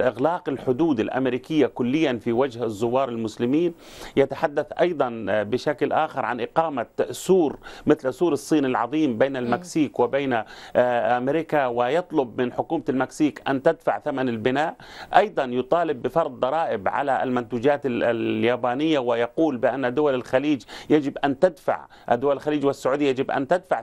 اغلاق الحدود الأمريكية كليا في وجه الزوار المسلمين. يتحدث أيضا بشكل آخر عن إقامة سور مثل سور الصين العظيم بين المكسيك وبين أمريكا ويطلب من حكومة المكسيك أن تدفع ثمن البناء. أيضا يطالب بفرض ضرائب على المنتوجات اليابانية. اليابانية ويقول بأن دول الخليج يجب أن تدفع دول الخليج والسعودية يجب أن تدفع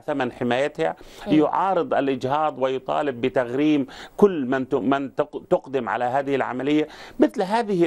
ثمن حمايتها يعارض الإجهاض ويطالب بتغريم كل من من تقدم على هذه العملية. مثل هذه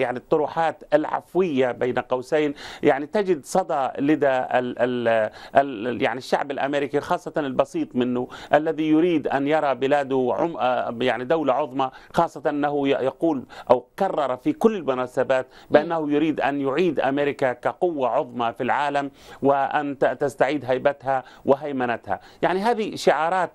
يعني الطروحات العفوية بين قوسين يعني تجد صدى لدى ال ال ال يعني الشعب الأمريكي خاصة البسيط منه الذي يريد أن يرى بلاده عم يعني دولة عظمى خاصة أنه يقول أو كرر في كل المناسبات بأنه يريد يريد أن يعيد أمريكا كقوة عظمى في العالم وأن تستعيد هيبتها وهيمنتها. يعني هذه شعارات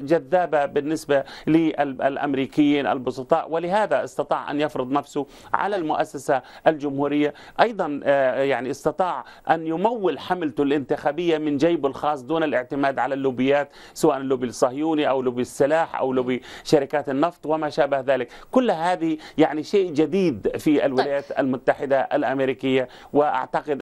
جذابة بالنسبة للأمريكيين البسطاء ولهذا استطاع أن يفرض نفسه على المؤسسة الجمهورية. أيضا آه، يعني استطاع أن يمول حملته الانتخابية من جيبه الخاص دون الاعتماد على اللوبيات سواء اللوبي الصهيوني أو لوبي السلاح أو لوبي شركات النفط وما شابه ذلك. كل هذه يعني شيء جديد في الولايات طيب. المتحدة الأمريكية. الامريكيه وأعتقد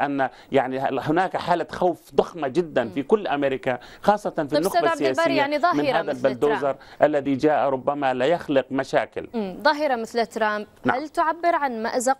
أن يعني هناك حالة خوف ضخمة جدا في كل أمريكا خاصة في طيب النخبة السياسية يعني ظاهرة من هذا البلدوزر الذي جاء ربما لا يخلق مشاكل. ظاهرة مثل ترامب نعم. هل تعبر عن مأزق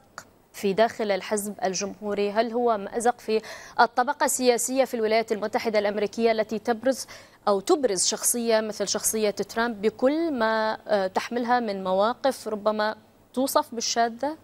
في داخل الحزب الجمهوري؟ هل هو مأزق في الطبقة السياسية في الولايات المتحدة الأمريكية التي تبرز أو تبرز شخصية مثل شخصية ترامب بكل ما آه، تحملها من مواقف ربما توصف بالشاذة؟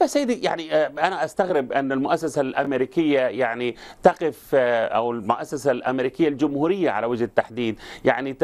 يا سيدي يعني آه، أنا أستغرب أن المؤسسة الأمريكية يعني تقف آه، أو المؤسسة الأمريكية الجمهورية على وجه التحديد. يعني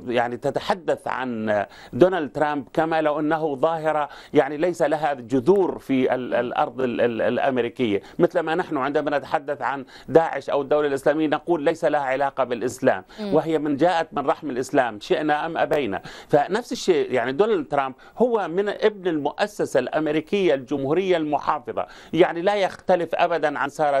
يعني تتحدث عن دونالد ترامب كما لو أنه ظاهرة يعني ليس لها جذور في الأرض الأمريكية. مثل ما نحن عندما نتحدث عن داعش أو الدولة الإسلامية نقول ليس لها علاقة بالإسلام. وهي من جاءت من رحم الإسلام شئنا أم أبينا. فنفس الشيء يعني دونالد ترامب هو من ابن المؤسسة الأمريكية الجمهورية الجمهورية المحافظة. يعني لا يختلف أبدا عن سارة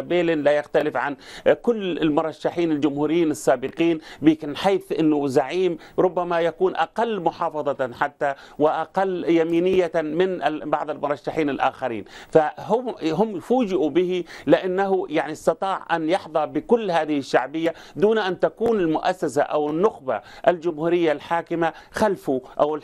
بيلين لا يختلف عن كل المرشحين الجمهوريين السابقين من حيث أنه زعيم ربما يكون أقل محافظة حتى وأقل يمينية من بعض المرشحين الآخرين. فهم هم فوجئوا به لأنه يعني استطاع أن يحظى بكل هذه الشعبية دون أن تكون المؤسسة أو النخبة الجمهورية الحاكمة خلفه أو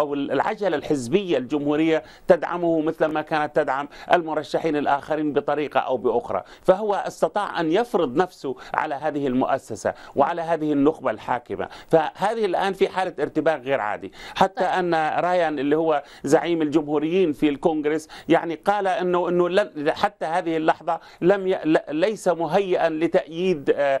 أو العجلة الحزبية الجمهورية تدعمه مثل ما كانت تدعم المرشحين الآخرين بطريقة أو بأخرى. فهو استطاع أن يفرض نفسه على هذه المؤسسة وعلى هذه النخبة الحاكمة. فهذه الآن في حالة ارتباك غير عادي. حتى طيب. أن رايان اللي هو زعيم الجمهوريين في الكونغرس يعني قال أنه أنه حتى هذه اللحظة لم ي... ليس مهيئا لتأييد آه،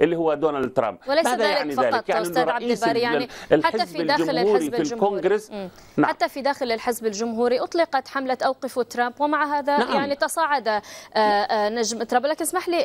اللي هو دونالد ترامب. وليس ذلك يعني فقط ذلك يعني أستاذ عبد الباري يعني حتى في داخل الحزب الجمهوري. في الكونغرس نعم. حتى في داخل الحزب الجمهوري أطلقت حملة أوقفوا ترامب ومع هذا نعم. يعني تصاعد آه، آه، نجم ترامب. لكن اسمح لي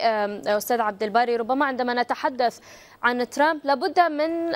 أستاذ عبد الباري ربما عندما نتحدث عن ترامب لابد من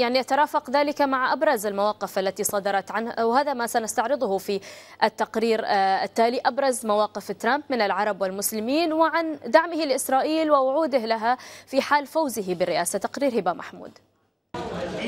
يعني يترافق ذلك مع أبرز المواقف التي صدرت عنه وهذا ما سنستعرضه في التقرير التالي. أبرز مواقف ترامب من العرب والمسلمين وعن دعمه لإسرائيل ووعوده لها في حال فوزه بالرئاسة تقرير هبة محمود.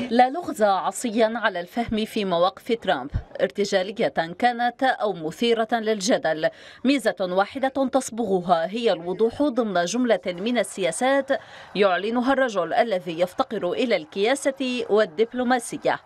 لا لغز عصيا على الفهم في مواقف ترامب. ارتجالية كانت أو مثيرة للجدل. ميزة واحدة تصبغها هي الوضوح ضمن جملة من السياسات يعلنها الرجل الذي يفتقر إلى الكياسة والدبلوماسية.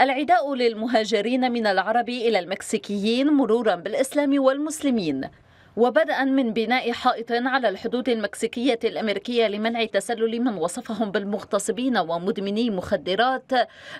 العداء للمهاجرين من العرب إلى المكسيكيين مرورا بالإسلام والمسلمين. وبدءا من بناء حائط على الحدود المكسيكية الأمريكية لمنع تسلل من وصفهم بالمغتصبين ومدمني مخدرات.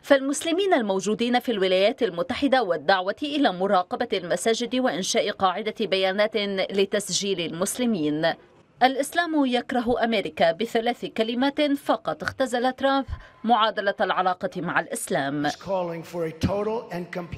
فالمسلمين الموجودين في الولايات المتحدة والدعوة إلى مراقبة المساجد وإنشاء قاعدة بيانات لتسجيل المسلمين. الإسلام يكره أمريكا بثلاث كلمات فقط اختزل ترامب معادلة العلاقة مع الإسلام.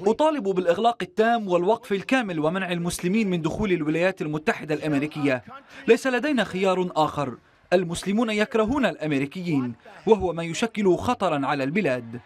أطالب بالإغلاق التام والوقف الكامل ومنع المسلمين من دخول الولايات المتحدة الأمريكية. ليس لدينا خيار آخر. المسلمون يكرهون الأمريكيين وهو ما يشكل خطرا على البلاد.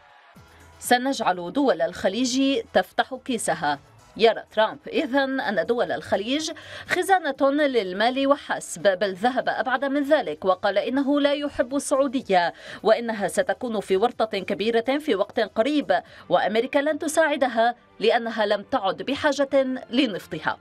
سنجعل دول الخليج تفتح كيسها. يرى ترامب. إذا أن دول الخليج خزانة للمال وحسب بل ذهب أبعد من ذلك وقال إنه لا يحب السعودية وإنها ستكون في ورطة كبيرة في وقت قريب وأمريكا لن تساعدها لأنها لم تعد بحاجة لنفطها.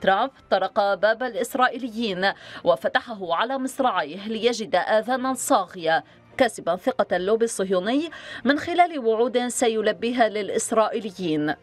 ترامب طرق باب الإسرائيليين وفتحه على مصراعيه ليجد آذانا صاغية كاسبا ثقة اللوبي الصهيوني من خلال وعود سيلبيها للإسرائيليين.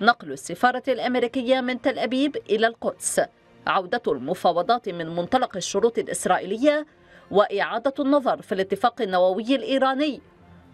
نقل السفارة الأمريكية من تل أبيب إلى القدس. عودة المفاوضات من منطلق الشروط الإسرائيلية وإعادة النظر في الاتفاق النووي الإيراني.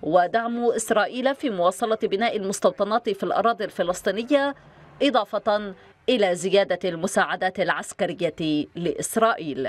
ودعم إسرائيل في مواصلة بناء المستوطنات في الأراضي الفلسطينية إضافة إلى زيادة المساعدات العسكرية لإسرائيل.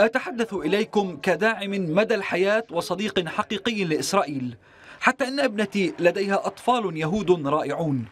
أتحدث إليكم كداعم مدى الحياة وصديق حقيقي لإسرائيل. حتى أن ابنتي لديها أطفال يهود رائعون.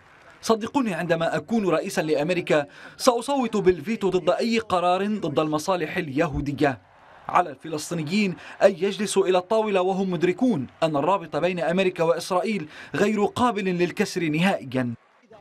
صدقوني عندما أكون رئيسا لأمريكا سأصوت بالفيتو ضد أي قرار ضد المصالح اليهودية. على الفلسطينيين أن يجلسوا إلى الطاولة وهم مدركون أن الرابط بين أمريكا وإسرائيل غير قابل للكسر نهائيا.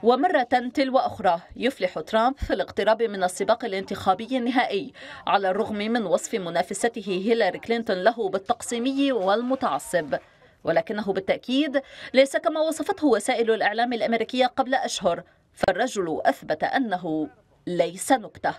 ومرة تلو أخرى يفلح ترامب في الاقتراب من السباق الانتخابي النهائي على الرغم من وصف منافسته هيلاري كلينتون له بالتقسيمي والمتعصب. ولكنه بالتأكيد ليس كما وصفته وسائل الإعلام الأمريكية قبل أشهر فالرجل أثبت أنه ليس نكتة.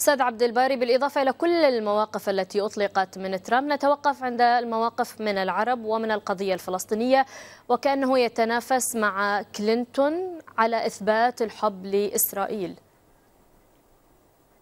أستاذ عبد الباري بالإضافة إلى كل المواقف التي أطلقت من ترامب نتوقف عند المواقف من العرب ومن القضية الفلسطينية وكأنه يتنافس مع كلينتون على إثبات الحب لإسرائيل.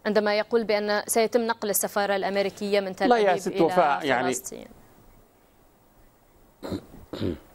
عندما يقول بأن سيتم نقل السفارة الأمريكية من تل أبيب إلى يعني فلسطين. mm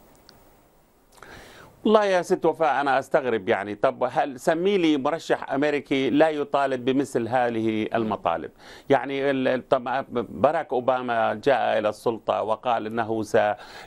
والله يا ست وفاء أنا أستغرب يعني طب هل سمي لي مرشح أمريكي لا يطالب بمثل هذه المطالب؟ يعني طب باراك أوباما جاء إلى السلطة وقال إنه س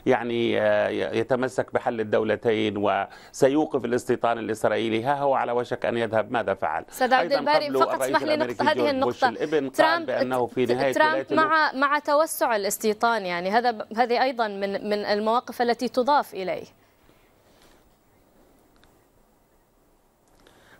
يعني آه، يتمسك بحل الدولتين وسيوقف الاستيطان الإسرائيلي. ها هو على وشك أن يذهب ماذا فعل؟ أستاذ عبد الباري فقط اسمح لي نقطة هذه النقطة. الإبن قال بأنه في نهاية ترامب مع مع توسع الاستيطان يعني هذا هذه أيضا من من المواقف التي تضاف إليه.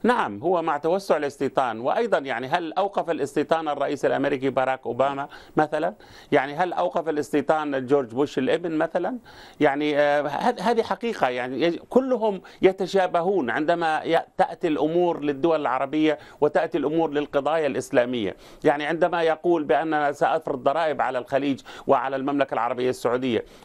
نعم هو مع توسع الاستيطان وأيضا يعني هل أوقف الاستيطان الرئيس الأمريكي باراك أوباما مثلا؟ يعني هل أوقف الاستيطان جورج بوش الإبن مثلا؟ يعني آه هذه حقيقة يعني كلهم يتشابهون عندما تأتي الأمور للدول العربية وتأتي الأمور للقضايا الإسلامية، يعني عندما يقول باننا سأفرض ضرائب على الخليج وعلى المملكة العربية السعودية،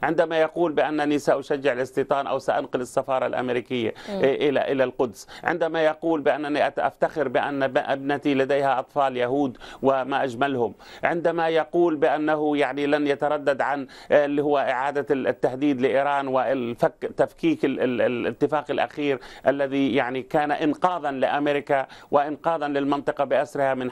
عندما يقول بأنني سأشجع الاستيطان أو سأنقل السفارة الأمريكية إلى إلى القدس، عندما يقول بأنني أفتخر بأن ابنتي لديها أطفال يهود وما أجملهم. عندما يقول بأنه يعني لن يتردد عن اللي هو إعادة التهديد لإيران والفك تفكيك الاتفاق الأخير الذي يعني كان إنقاذا لأمريكا وإنقاذا للمنطقة بأسرها من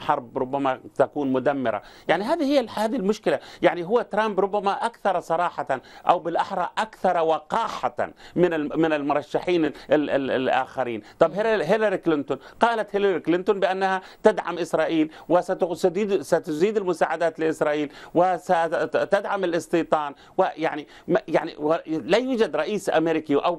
حرب ربما تكون مدمرة. يعني هذه هي هذه المشكلة. يعني هو ترامب ربما أكثر صراحة أو بالأحرى أكثر وقاحة من من المرشحين الآخرين. طب هيلاري كلينتون كلينتون. قالت هيلاري كلينتون بأنها تدعم إسرائيل وستزيد ستزيد المساعدات لإسرائيل وستدعم الاستيطان. ويعني يعني لا يوجد رئيس أمريكي أو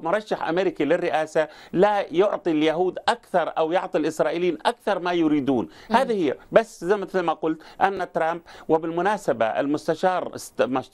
مرشح أمريكي للرئاسة لا يعطي اليهود أكثر أو يعطي الإسرائيليين أكثر ما يريدون. هذه هي. بس زي مثل ما قلت أن ترامب وبالمناسبة المستشار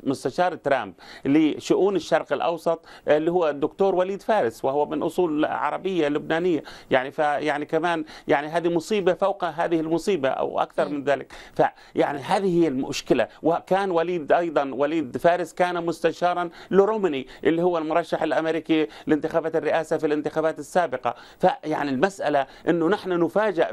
مستشار ترامب لشؤون الشرق الأوسط اللي هو الدكتور وليد فارس وهو من أصول عربية لبنانية. يعني فيعني كمان يعني هذه مصيبة فوق هذه المصيبة أو أكثر من ذلك. فيعني هذه هي المشكلة. وكان وليد أيضا وليد فارس كان مستشارا لرومني اللي هو المرشح الأمريكي لانتخابات الرئاسة في الانتخابات السابقة. فيعني المسألة أنه نحن نفاجأ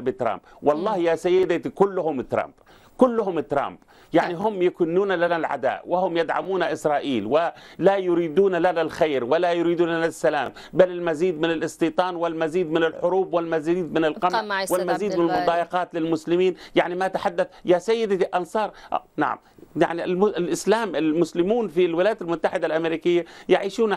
بترامب. والله يا سيدتي كلهم ترامب. كلهم ترامب. يعني هم يكنون لنا العداء وهم يدعمون إسرائيل ولا يريدون لنا الخير ولا يريدون لنا السلام. بل المزيد من الاستيطان والمزيد من الحروب والمزيد من القمع والمزيد من المضايقات للمسلمين. يعني ما تحدث يا سيدي أنصار نعم. يعني الإسلام المسلمون في الولايات المتحدة الأمريكية يعيشون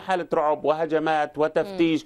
حالة رعب وهجمات وتفتيش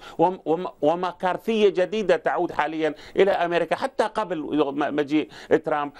ومكارثية جديدة تعود حاليا إلى أمريكا. حتى قبل مجيء ترامب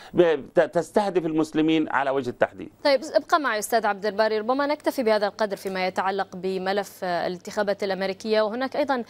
تستهدف المسلمين على وجه التحديد. طيب ابقى معي أستاذ عبد الباري. ربما نكتفي بهذا القدر فيما يتعلق بملف الانتخابات الأمريكية وهناك أيضا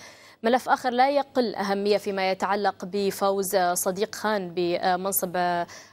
ملف آخر لا يقل أهمية فيما يتعلق بفوز صديق خان بمنصب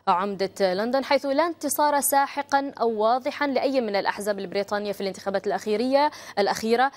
عمدة لندن حيث لا انتصار ساحقا أو واضحا لأي من الأحزاب البريطانية في الانتخابات الأخيرة. آه،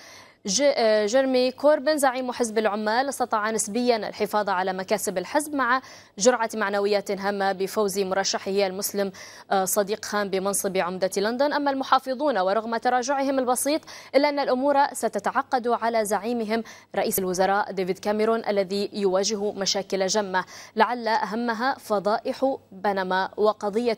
جيرمي كوربن زعيم حزب العمال استطاع نسبيا الحفاظ على مكاسب الحزب مع جرعة معنويات هامة بفوز مرشحه المسلم آه، صديق خان بمنصب عمدة لندن. أما المحافظون ورغم تراجعهم البسيط إلا أن الأمور ستتعقد على زعيمهم رئيس الوزراء ديفيد كاميرون الذي يواجه مشاكل جمة. لعل أهمها فضائح بنما وقضية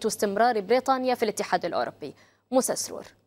استمرار بريطانيا في الاتحاد الأوروبي. موسى سرور.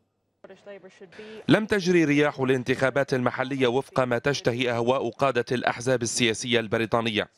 لم تجري رياح الانتخابات المحلية وفق ما تشتهي أهواء قادة الأحزاب السياسية البريطانية.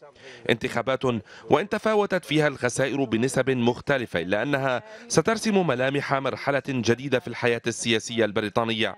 انتخابات وإن تفاوتت فيها الخسائر بنسب مختلفة إلا أنها سترسم ملامح مرحلة جديدة في الحياة السياسية البريطانية.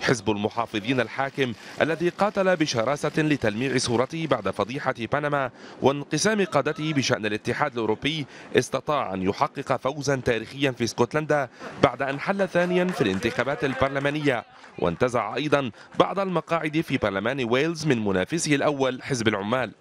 حزب المحافظين الحاكم الذي قاتل بشراسة لتلميع صورته بعد فضيحة بنما وانقسام قادته بشأن الاتحاد الأوروبي استطاع أن يحقق فوزا تاريخيا في اسكتلندا بعد أن حل ثانيا في الانتخابات. البرلمانية. وانتزع أيضا بعض المقاعد في برلمان ويلز من منافسه الأول حزب العمال.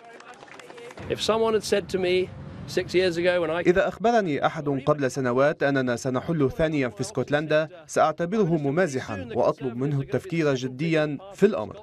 إذا أخبرني أحد قبل سنوات أننا سنحل ثانيا في اسكتلندا سأعتبره ممازحا وأطلب منه التفكير جديا في الأمر.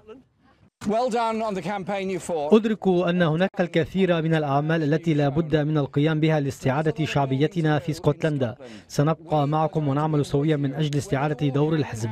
أدرك أن هناك الكثير من الأعمال التي لا بد من القيام بها لاستعادة شعبيتنا في اسكتلندا. سنبقى معكم ونعمل سويا من أجل استعادة دور الحزب.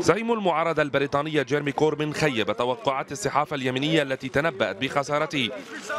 زعيم المعارضة البريطانية جيرمي كوربين خيب توقعات الصحافة اليمينية التي تنبأت بخسارته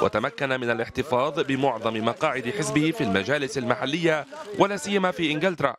وتمكن من الاحتفاظ بمعظم مقاعد حزبه في المجالس المحلية ولا سيما في إنجلترا.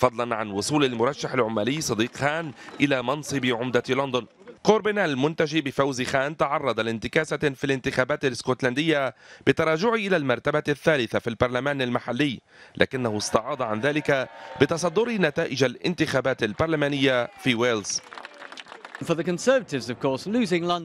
فضلا عن وصول المرشح العمالي صديق خان إلى منصب عمدة لندن. كوربين المنتج بفوز خان تعرض لانتكاسة في الانتخابات الإسكتلندية بتراجعه إلى المرتبة الثالثة في البرلمان المحلي لكنه استعاض عن ذلك بتصدر نتائج الانتخابات البرلمانية في ويلز.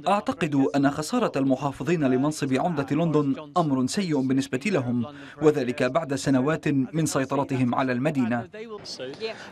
أعتقد أن خسارة المحافظين لمنصب عمدة لندن أمر سيء بالنسبة لهم وذلك بعد سنوات من سيطرتهم على المدينة.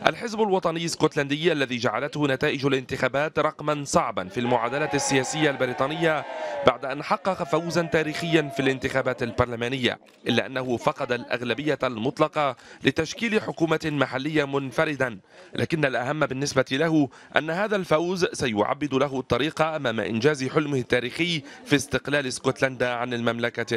الحزب الوطني الاسكتلندي الذي جعلته نتائج الانتخابات رقما صعبا في المعادلة السياسية البريطانية بعد أن حقق فوزا تاريخيا في الانتخابات البرلمانية إلا أنه فقد الأغلبية المطلقة لتشكيل حكومة محلية منفردا. لكن الأهم بالنسبة له أن هذا الفوز سي يعبد له الطريق أمام إنجاز حلمه التاريخي في استقلال اسكتلندا عن المملكة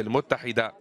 المتحدة.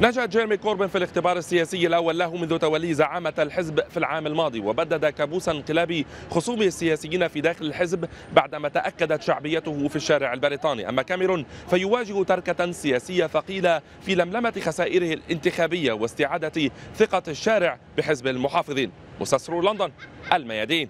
نجا جيرمي كوربن في الاختبار السياسي الأول له منذ تولي زعامة الحزب في العام الماضي وبدد كابوس انقلاب خصومه السياسيين في داخل الحزب بعدما تأكدت شعبيته في الشارع البريطاني. أما كاميرون فيواجه تركة سياسية ثقيلة في لملمة خسائره الانتخابية واستعادة ثقة الشارع بحزب المحافظين. مستصر لندن الميادين.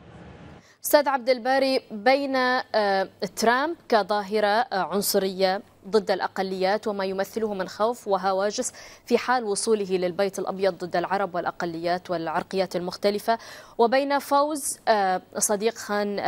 أستاذ عبد الباري بين آه، ترامب كظاهرة آه، عنصرية ضد الأقليات وما يمثله من خوف وهواجس في حال وصوله للبيت الأبيض ضد العرب والأقليات والعرقيات المختلفة وبين فوز آه، صديق خان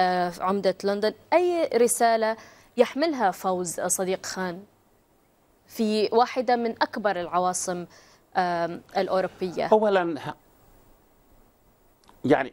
عمدة لندن. أي رسالة يحملها فوز صديق خان في واحدة من أكبر العواصم الأوروبية؟ أولا يعني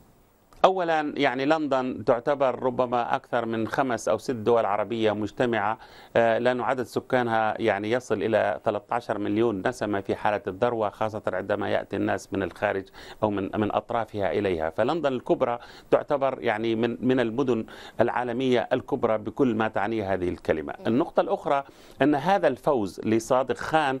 اولا يعني لندن تعتبر ربما أكثر من خمس أو ست دول عربية مجتمعة. آه، لأنه عدد سكانها يعني يصل إلى 13 مليون نسمة في حالة الذروة خاصة عندما يأتي الناس من الخارج أو من من أطرافها إليها، فلندن الكبرى تعتبر يعني من من المدن العالمية الكبرى بكل ما تعنيه هذه الكلمة. النقطة الأخرى أن هذا الفوز لصادق خان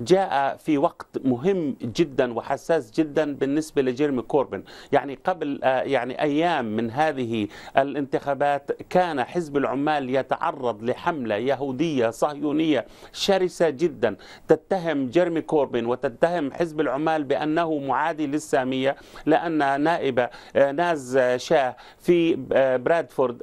جاء في وقت مهم جدا وحساس جدا بالنسبة لجيرمي كوربن، يعني قبل آه، يعني أيام من هذه الانتخابات كان حزب العمال يتعرض لحملة يهودية صهيونية شرسة جدا. تتهم جيرمي كوربين وتتهم حزب العمال بأنه معادي للسامية لأن نائبة آه، ناز شاه في آه، برادفورد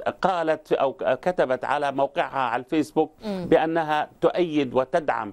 قالت أو كتبت على موقعها على الفيسبوك بأنها تؤيد وتدعم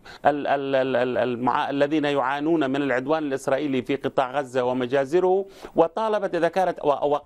الذين يعانون من العدوان الإسرائيلي في قطاع غزة ومجازره. وطالبت إذا كانت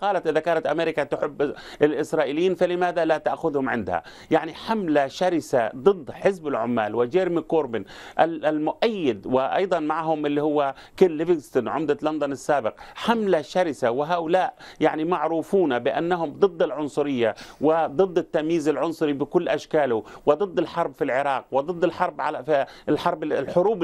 قالت إذا كانت أمريكا تحب الإسرائيليين فلماذا لا تأخذهم عندها؟ يعني حملة شرسة ضد حزب العمال وجيرمي كوربن المؤيد وأيضا معهم اللي هو كين ليفينغستون عمدة لندن السابق. حملة شرسة وهؤلاء يعني معروفون بأنهم ضد العنصرية وضد التمييز العنصري بكل أشكاله وضد الحرب في العراق وضد الحرب على الحرب الحروب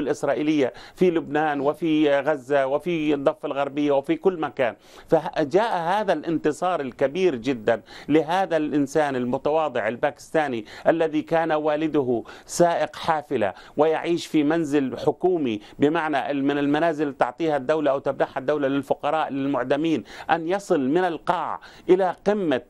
الإسرائيلية في لبنان وفي غزة وفي الضفة الغربية وفي كل مكان. فجاء هذا هذا الانتصار الكبير جدا لهذا الإنسان المتواضع الباكستاني الذي كان والده سائق حافلة ويعيش في منزل حكومي بمعنى من المنازل تعطيها الدولة أو تمنحها الدولة للفقراء للمعدمين أن يصل من القاع إلى قمة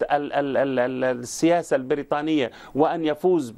السياسة البريطانية وأن يفوز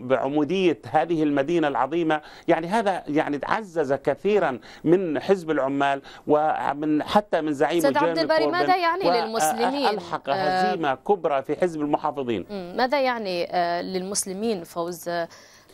بعمودية هذه المدينة العظيمة. يعني هذا يعني عزز كثيرا من حزب العمال ومن حتى من زعيم عبد الباري ماذا يعني للمسلمين؟ ألحق هزيمة كبرى في حزب المحافظين. ماذا يعني آه، للمسلمين فوز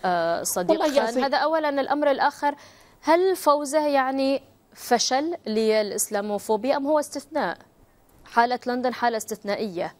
آه، صديق خان؟ هذا أولا. الأمر الآخر هل فوزه يعني فشل للإسلاموفوبيا أم هو استثناء؟ حالة لندن حالة استثنائية.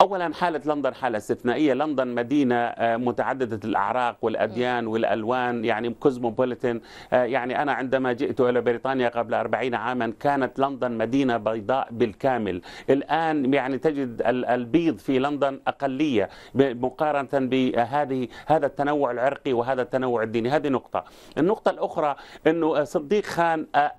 اولا حالة لندن حالة استثنائية. لندن مدينة آه، متعددة الأعراق والأديان والألوان يعني كوزموبوليتن آه، يعني أنا عندما جئت إلى بريطانيا قبل 40 عاما كانت لندن مدينة بيضاء بالكامل. الآن يعني تجد البيض في لندن أقلية مقارنة بهذه هذا التنوع العرقي وهذا التنوع الديني. هذه نقطة. النقطة الأخرى إنه صديق خان آه،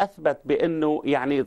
أثبت بإنه يعني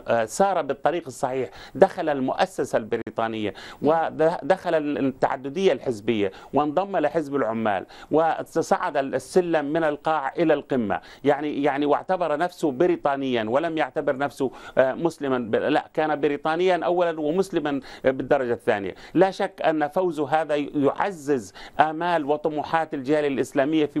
سار بالطريق الصحيح. دخل المؤسسة البريطانية. ودخل التعددية الحزبية وانضم لحزب العمال وصعد السلم من القاع إلى القمة. يعني يعني واعتبر نفسه بريطانيا ولم يعتبر نفسه آه، مسلما. لا كان بريطانيا أولا ومسلما بالدرجة الثانية. لا شك أن فوزه هذا يعزز آمال وطموحات الجالية الإسلامية في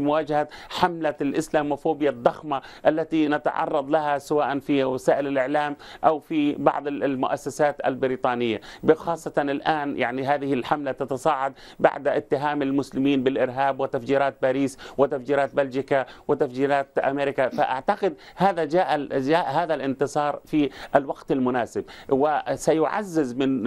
مواجهة حملة الإسلاموفوبيا الضخمة التي نتعرض لها سواء في وسائل الإعلام أو في بعض المؤسسات البريطانية. بخاصة الآن يعني هذه الحملة تتصاعد بعد اتهام المسلمين بالإرهاب وتفجيرات باريس وتفجيرات بلجيكا وتفجيرات أمريكا. فأعتقد هذا جاء, جاء هذا الانتصار في الوقت المناسب وسيعزز من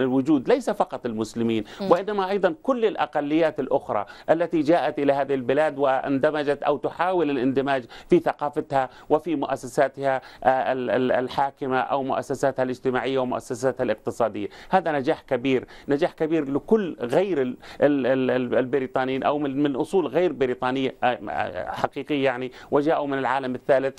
الوجود ليس فقط المسلمين وإنما أيضا كل الأقليات الأخرى التي جاءت إلى هذه البلاد واندمجت أو تحاول الاندماج في ثقافتها وفي مؤسساتها آه، الحاكمة أو مؤسساتها الاجتماعية ومؤسساتها الاقتصادية. هذا نجاح كبير نجاح كبير لكل غير البريطانيين أو من أصول غير بريطانية آه، آه، حقيقية يعني وجاءوا من العالم الثالث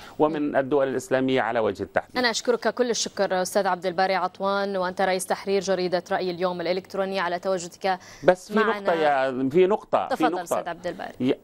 ومن الدول الإسلامية على وجه التحديد. أنا أشكرك كل الشكر أستاذ عبد الباري عطوان وأنت رئيس تحرير جريدة رأي اليوم الإلكترونية على تواجدك بس في نقطة يا في نقطة تفضل في نقطة. أستاذ عبد الباري.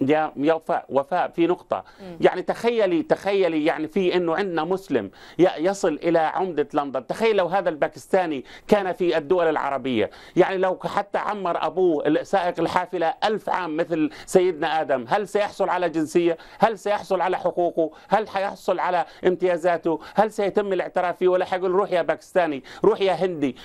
وفاء وفاء في نقطة. يعني تخيلي تخيلي يعني في إنه عندنا مسلم يصل إلى عمدة لندن. تخيل لو هذا الباكستاني كان في الدول العربية. يعني لو حتى عمر أبوه سائق الحافلة ألف عام مثل سيدنا آدم. هل سيحصل على جنسية؟ هل سيحصل على حقوقه؟ هل حيحصل على امتيازاته؟ هل سيتم الاعتراف فيه؟ ولا حيقول روح يا باكستاني روح يا هندي.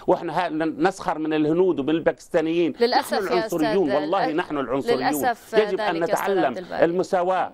وإحنا نسخر من الهنود ومن الباكستانيين. للأسف نحن العنصريون. والله نحن العنصريون. للأسف يجب أن نتعلم نتعلم المساواة.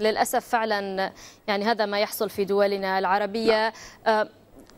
للأسف فعلا يعني هذا ما يحصل في دولنا العربية. نعم.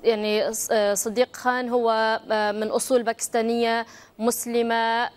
يعني صديق خان هو من أصول باكستانية مسلمة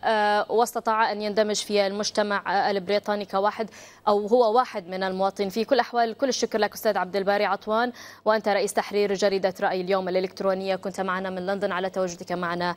واستطاع أن يندمج في المجتمع البريطاني كواحد أو هو واحد من المواطنين. في كل أحوال كل الشكر لك أستاذ عبد الباري عطوان وأنت رئيس تحرير جريدة رأي اليوم الإلكترونية. كنت معنا من لندن على تواجدك معنا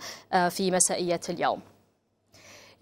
في مسائية اليوم.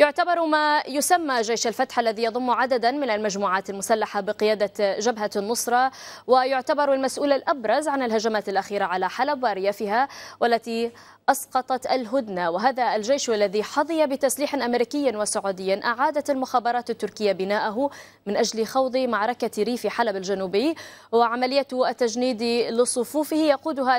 يعتبر ما يسمى جيش الفتح الذي يضم عددا من المجموعات المسلحة بقيادة جبهة النصرة ويعتبر المسؤول الأبرز عن الهجمات الأخيرة على حلب وريفها والتي أسقطت الهدنة وهذا الجيش الذي حظي بتسليح أمريكي وسعودي أعادت المخابرات التركية بناءه من أجل خوض معركة ريف حلب الجنوبي وعملية التجنيد لصفوفه يقودها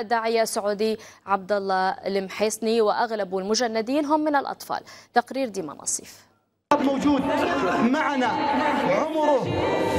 الداعية السعودي عبد الله المحيسني وأغلب المجندين هم من الأطفال. تقرير ديما نصيف. موجود معنا عمره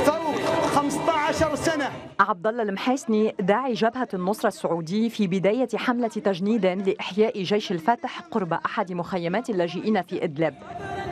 فوق 15 سنة. عبد الله المحيسني داعي جبهة النصرة السعودي في بداية حملة تجنيد لإحياء جيش الفتح قرب أحد مخيمات اللاجئين في إدلب.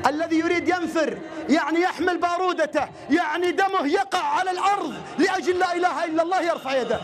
الذي يريد ينفر يعني يحمل بارودته يعني دمه يقع على الأرض لأجل لا إله إلا الله يرفع يده.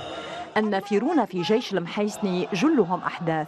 النافرون في جيش المحيسني جلهم أحداث.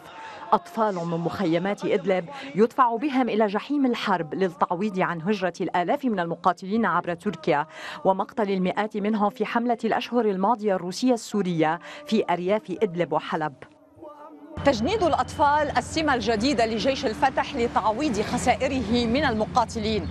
أطفال من مخيمات إدلب يدفع بهم إلى جحيم الحرب للتعويض عن هجرة الآلاف من المقاتلين عبر تركيا ومقتل المئات منهم في حملة الأشهر الماضية الروسية السورية في أرياف إدلب وحلب. تجنيد الأطفال السمة الجديدة لجيش الفتح لتعويض خسائره من المقاتلين.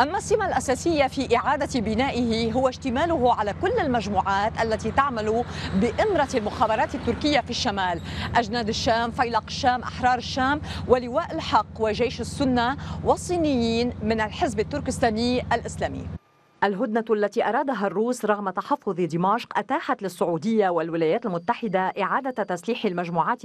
أما السمة الأساسية في إعادة بنائه هو اشتماله على كل المجموعات التي تعمل بإمرة المخابرات التركية في الشمال. أجناد الشام، فيلق الشام، أحرار الشام ولواء الحق وجيش السنة والصينيين من الحزب التركستاني الإسلامي. الهدنة التي أرادها الروس رغم تحفظ دمشق أتاحت للسعودية والولايات المتحدة إعادة تسليح المجموعات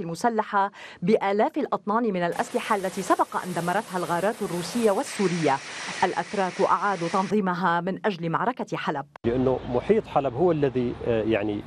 المسلحة بآلاف الأطنان من الأسلحة التي سبق أن دمرتها الغارات الروسية والسورية. الأتراك أعادوا تنظيمها من أجل معركة حلب. لأنه محيط حلب هو الذي يعني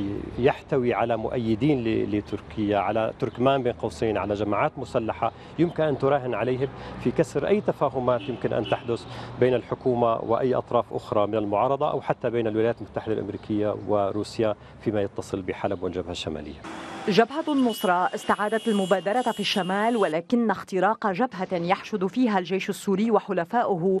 يحتوي على مؤيدين لتركيا على تركمان بين قوسين على جماعات مسلحة يمكن أن تراهن عليهم في كسر أي تفاهمات يمكن أن تحدث بين الحكومة وأي أطراف أخرى. من المعارضة أو حتى بين الولايات المتحدة الأمريكية وروسيا فيما يتصل بحلب والجبهة الشمالية جبهة النصرة استعادت المبادرة في الشمال ولكن اختراق جبهة يحشد فيها الجيش السوري وحلفاؤه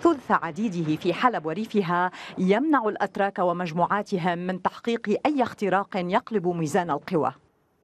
ثلث عديده في حلب وريفها يمنع الأتراك ومجموعاتهم من تحقيق أي اختراق يقلب ميزان القوى.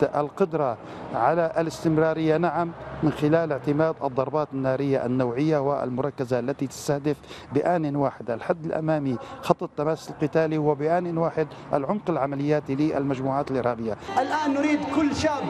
القدرة على الاستمرارية نعم من خلال اعتماد الضربات النارية النوعية والمركزة التي تستهدف بآن واحد الحد الأمامي خط التماس القتالي وبآن واحد العمق العملياتي للمجموعات الإرهابية. الآن نريد كل شاب.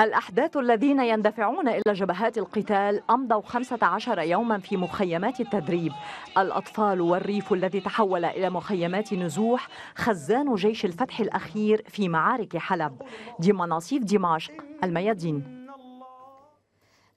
الأحداث الذين يندفعون إلى جبهات القتال أمضوا 15 يوما في مخيمات التدريب. الأطفال والريف الذي تحول إلى مخيمات نزوح خزان جيش الفتح الأخير في معارك حلب. دي مناصيف دمشق الميادين.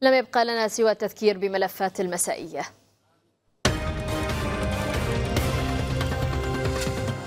لم يبقى لنا سوى التذكير بملفات المسائية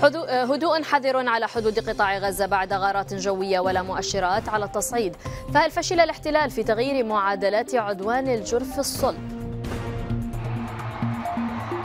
هدوء حذر على حدود قطاع غزة بعد غارات جوية ولا مؤشرات على التصعيد فهل فشل الاحتلال في تغيير معادلات عدوان الجرف الصلب؟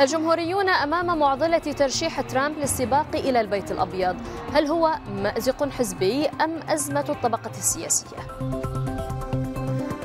الجمهوريون أمام معضلة ترشيح ترامب للسباق إلى البيت الأبيض هل هو مأزق حزبي أم أزمة الطبقة السياسية؟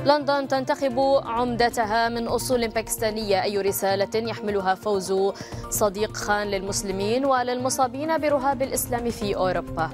لندن تنتخب عمدتها من أصول باكستانية. أي رسالة يحملها فوز صديق خان للمسلمين وللمصابين برهاب الإسلام في أوروبا.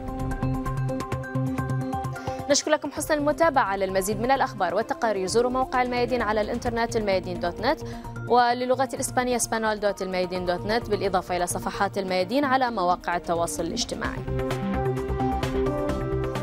نشكر لكم حسن المتابعة. للمزيد من الأخبار والتقارير زوروا موقع الميادين على الإنترنت الميادين دوت نت وللغة الإسبانية سبانول دوت الميادين دوت نت. بالإضافة إلى صفحات الميادين على مواقع التواصل الاجتماعي.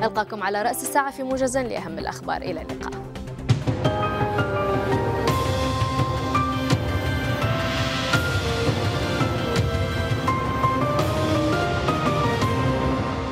ألقاكم على رأس الساعة في موجز لأهم الأخبار. إلى اللقاء.